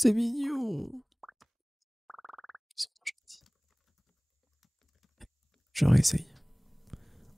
C'est mignon. Ils sont gentils. Je réessaye.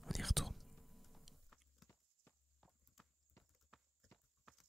On y retourne.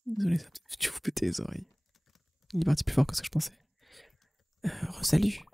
Désolé, ça tu vous péter les oreilles. Il est parti plus fort que ce que je pensais. Euh, salut.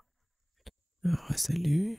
salut.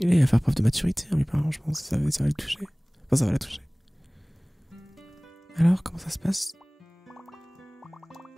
Et là, il va faire preuve de maturité, hein, mes parents, je pense. Ça, ça va le toucher. Enfin, ça va la toucher. Alors, comment ça se passe?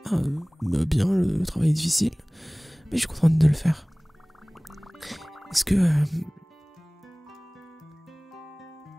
Ah, euh, bah, bien, le, travail est difficile. Mais je suis contente de le faire. Est-ce que. euh,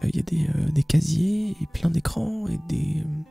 euh, Il y a des, euh, des casiers et plein d'écrans et des. euh,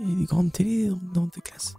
et des grandes télés dans, tes classes?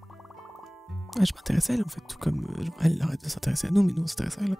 Ah, je m'intéresse à elle en fait, tout comme euh, elle arrête de s'intéresser à nous, mais nous on s'intéresse à elle.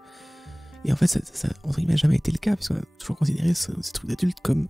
Et en fait, ça, ça entre guillemets, jamais été le cas, puisqu'on a toujours considéré ce- ces trucs d'adultes comme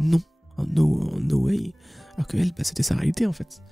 non, en no, en no way. Alors que elle, bah, c'était sa réalité en fait.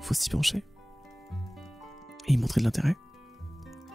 Faut s'y pencher. Et il montrait de l'intérêt.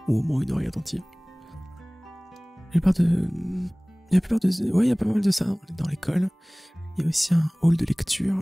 Ou au moins une oreille attentive. De. Il y a plupart de. Ouais, il y a pas mal de ça dans l'école. Il y a aussi un hall de lecture.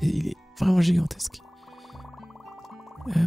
Et il est vraiment gigantesque. Euh,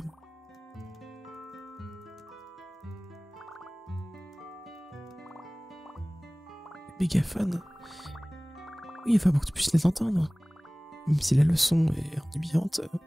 Mégaphone. Oui, enfin pour que tu puisses les entendre. Même si la leçon est ennuyante, euh,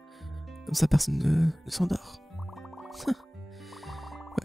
comme ça personne ne, s'endort.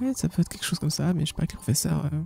ouais, ça peut être quelque chose comme ça, mais je sais pas que les professeurs. euh,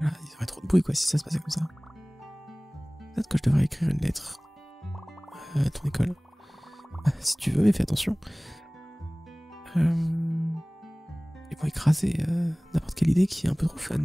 Voilà, il y trop de bruit quoi si ça se passait comme ça. Peut-être que je devrais écrire une lettre euh, à ton école. Ah, si tu veux, mais fais attention. Euh... Ils vont écraser euh, n'importe quelle idée qui est un peu trop fun.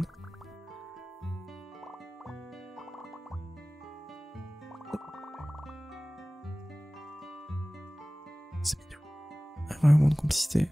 Moment de complicité.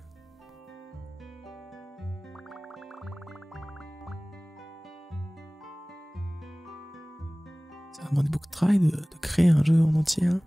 Ça va demander beaucoup de travail de, créer un jeu en entier. hein.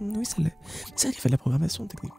Oui, ça l'est. C'est vrai qu'il fait de la programmation, techniquement.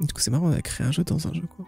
Du coup, c'est marrant, on a créé un jeu dans un jeu, quoi.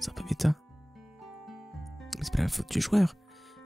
C'est un peu méta. Mais c'est pas la faute du joueur.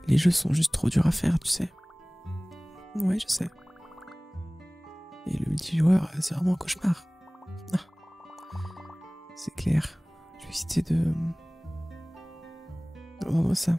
Les jeux sont juste trop durs à faire, tu sais. Ouais, je sais. Et le multijoueur, c'est vraiment un cauchemar. C'est clair. Je vais essayer de. rendre ça.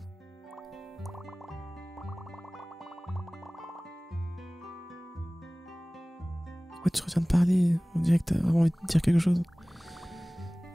Pourquoi tu reviens de parler On dirait que t'as vraiment envie de dire quelque chose.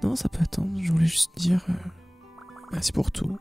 Non, ça peut attendre. Je voulais juste dire. euh, merci pour tout.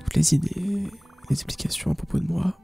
Toutes les idées, les explications à propos de moi.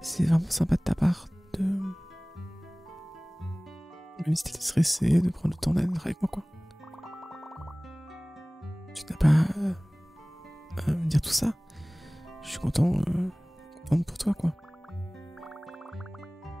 C'est vraiment sympa de ta part de. Même si t'étais stressé, de prendre le temps d'être avec moi, quoi. Tu n'as pas euh, à me dire tout ça. Je suis content, euh, contente pour toi, quoi.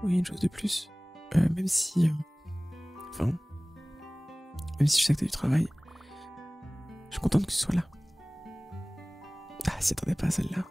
Oui, une chose de plus. Euh, même si. euh, Enfin. Même si je sais que t'as du travail. Je contente que tu sois là. Ah, s'y attendait pas à celle-là.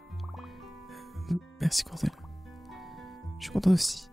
Euh, Merci, Courtel. Je suis content aussi.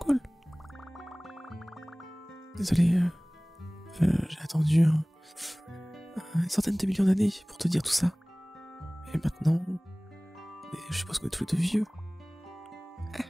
Cool. Désolé, euh, euh, j'ai attendu un- une de millions d'années pour te dire tout ça. Et maintenant, je suppose est tous les deux vieux. Ah.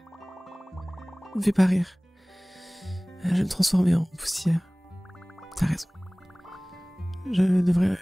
Me fais pas rire. Je vais me transformer en poussière. T'as raison. Je devrais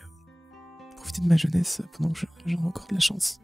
profiter de ma jeunesse pendant que je- j'en ai encore de la chance.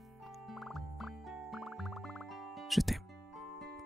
Je t'aime.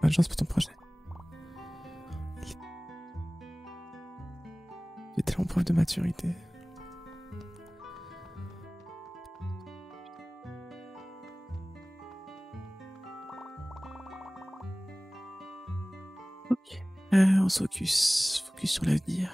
Bonne chance pour ton projet. J'ai tellement preuve de maturité. Focus. Focus sur l'avenir.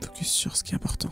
Focus sur ce qui est important.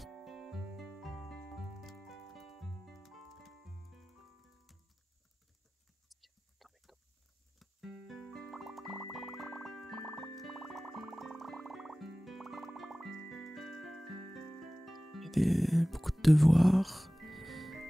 Il y a beaucoup de devoirs,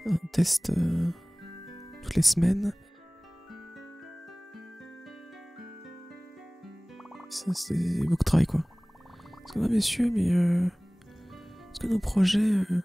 un test euh, toutes les semaines. C'est beaucoup de travail, quoi. Parce que, messieurs, mais euh, est-ce que nos projets. Euh,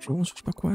je sais pas quoi.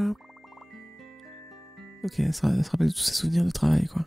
Ok, ça, rappelle tous ces souvenirs de travail, quoi.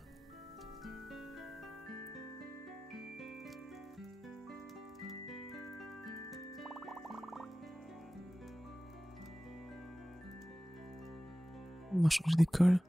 On va changer d'école.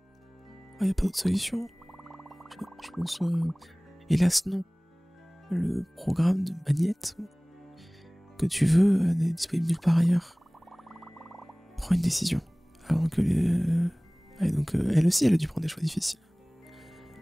Il n'y a pas d'autre solution. Je, je pense. euh, Hélas, non. Le programme de Magnette que tu veux euh, n'est disponible nulle part ailleurs. Prends une décision. Avant que les. euh, donc, euh, elle aussi, elle a dû prendre des choix difficiles.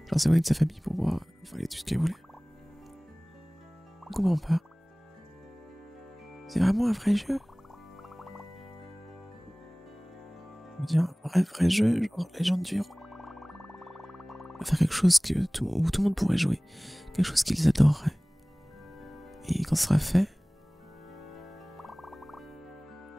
Genre, s'éloigner de sa famille pour pouvoir faire tout ce qu'elle voulait. Je comprends pas. C'est vraiment un vrai jeu On dit un vrai, vrai jeu, genre Légende du héros. Faire quelque chose que tout, où tout le monde pourrait jouer. Quelque chose qu'ils adoreraient. Et quand ce sera fait,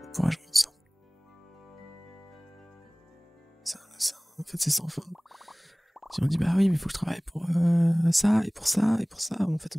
on pourra jouer ensemble. Ça, ça, en fait, c'est sans fin. Si on dit, bah oui, mais il faut que je travaille pour euh, ça, et pour ça, et pour ça, en fait,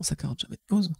on s'accorde jamais de pause.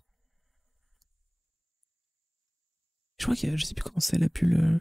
Je crois qu'il y a, je sais plus comment c'est la bulle,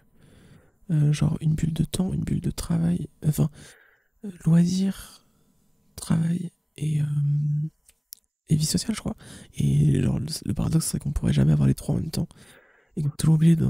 euh, euh, genre une bulle de temps, une bulle de travail, enfin, loisir, travail et, vie sociale, je crois. Et genre, le, paradoxe, c'est qu'on pourrait jamais avoir les trois en même temps. Et qu'on est toujours obligé de.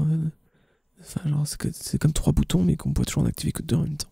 Enfin, genre, c'est comme trois boutons, mais qu'on peut toujours en activer que deux en même temps.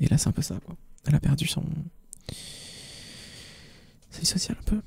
Et là, c'est un peu ça, quoi. Elle a perdu son. sa vie sociale, un peu.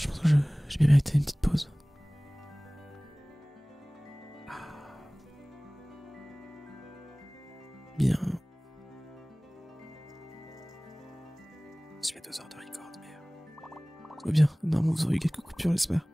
Je pense que je- j'ai bien mérité une petite pause. Ah. Bien. Deux heures bien. Normalement, vous aurez eu quelques coupures, j'espère.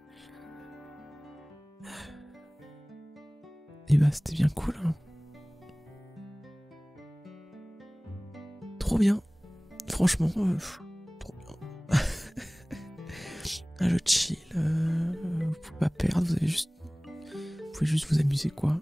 Et bah, c'était bien cool. hein. Trop bien. Franchement, euh, trop bien. Un jeu chill. euh, vous pouvez pas perdre, vous avez juste. Vous pouvez juste vous amuser, quoi.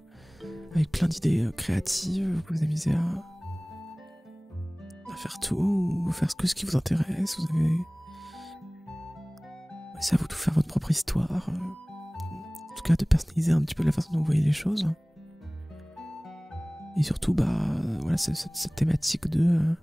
Avec plein d'idées euh, créatives, vous pouvez vous amuser à. à faire tout, ou faire ce, que, ce qui vous intéresse. Vous avez. Ouais, C'est à vous de faire votre propre histoire. euh, en tout cas, de personnaliser un petit peu la façon dont vous voyez les choses. Et surtout, bah, voilà, cette, thématique de, euh,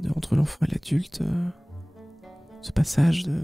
de entre l'enfant et l'adulte, euh, ce passage de,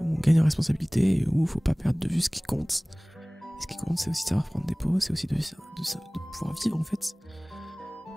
où on gagne en responsabilité et où il faut pas perdre de vue ce qui compte. Ce qui compte, c'est aussi de savoir prendre des pauses, c'est aussi de, pouvoir vivre en fait,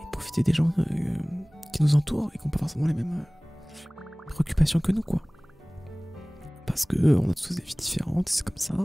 et profiter des gens qui nous entourent et qui n'ont pas forcément les mêmes préoccupations que nous, quoi. Parce que euh, on a tous des vies différentes, c'est comme ça.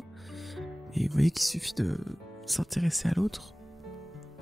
Et vous voyez qu'il suffit de s'intéresser à l'autre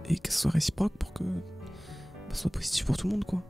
et que ce soit réciproque pour que bah, ce soit positif pour tout le monde, quoi.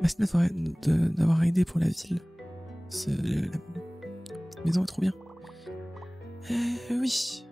Merci d'avoir- aidé pour la ville. La maison est trop bien. Euh, oui.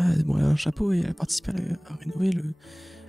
Ah, bon, elle a un chapeau et elle a participé à, la- rénover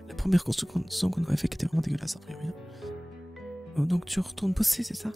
la première construction qu'on avait fait qui était vraiment dégueulasse a priori. Oh, donc tu retournes bosser, c'est ça?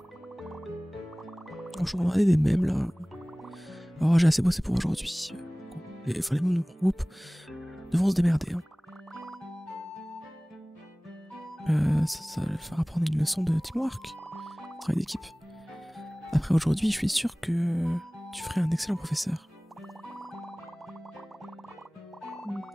Je regardais des mèmes là. Oh, j'ai assez bossé pour aujourd'hui. Enfin, les membres de mon groupe devront se démerder. Hein. Euh, ça, va faire apprendre une leçon de teamwork, travail d'équipe. Après aujourd'hui, je suis sûr que tu ferais un excellent professeur.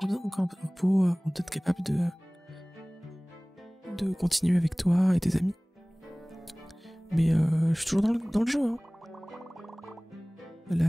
J'ai besoin encore un peu de repos pour être capable de de continuer avec toi et tes amis. Mais euh, je suis toujours dans le, dans le jeu. Hein. La,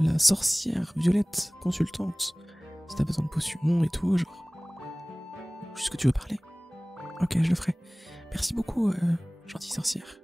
la, sorcière violette consultante. Si t'as besoin de potions et tout, genre. Juste que tu veux parler. Ok, je le ferai. Merci beaucoup, euh, gentille sorcière.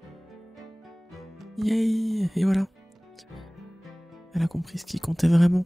Yay Et voilà. Elle a compris ce qui comptait vraiment.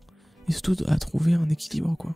Et surtout à trouver un équilibre, quoi.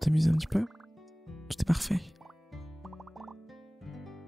T'amuser un petit peu? Parfait.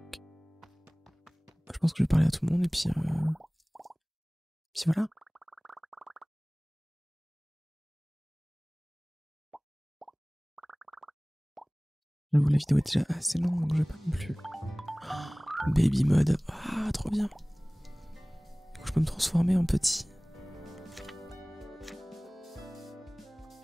Ok. Je pense que je vais parler à tout le monde et puis... Euh... Puis voilà. J'avoue, la vidéo est déjà assez longue, donc je vais pas non plus. Baby mode. Ah, trop bien. Je peux me transformer en petit.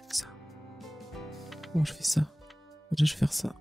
Ça. Bon, je fais ça? Déjà, je vais faire ça.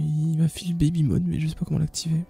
Il m'a fait le baby mode, mais je sais pas comment l'activer.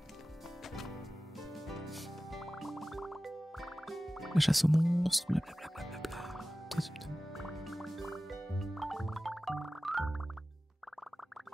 La chasse aux monstres, blablabla.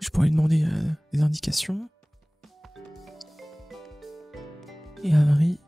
Je pourrais lui demander euh, des indications. Et Harry.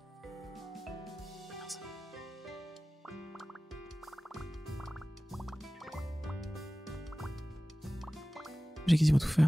J'ai quasiment tout fait.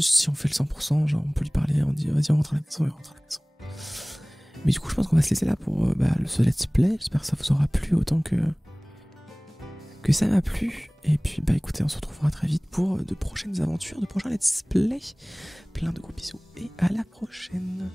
Si on fait le 100%, genre on peut lui parler, on dit vas-y, on rentre à la maison, on rentre à la maison. Mais du coup, je pense qu'on va se laisser là pour euh, bah, ce let's play. J'espère que ça vous aura plu autant que que ça m'a plu. Et puis, bah écoutez, on se retrouvera très vite pour de prochaines aventures, de prochains let's play. Plein de gros bisous et à la prochaine.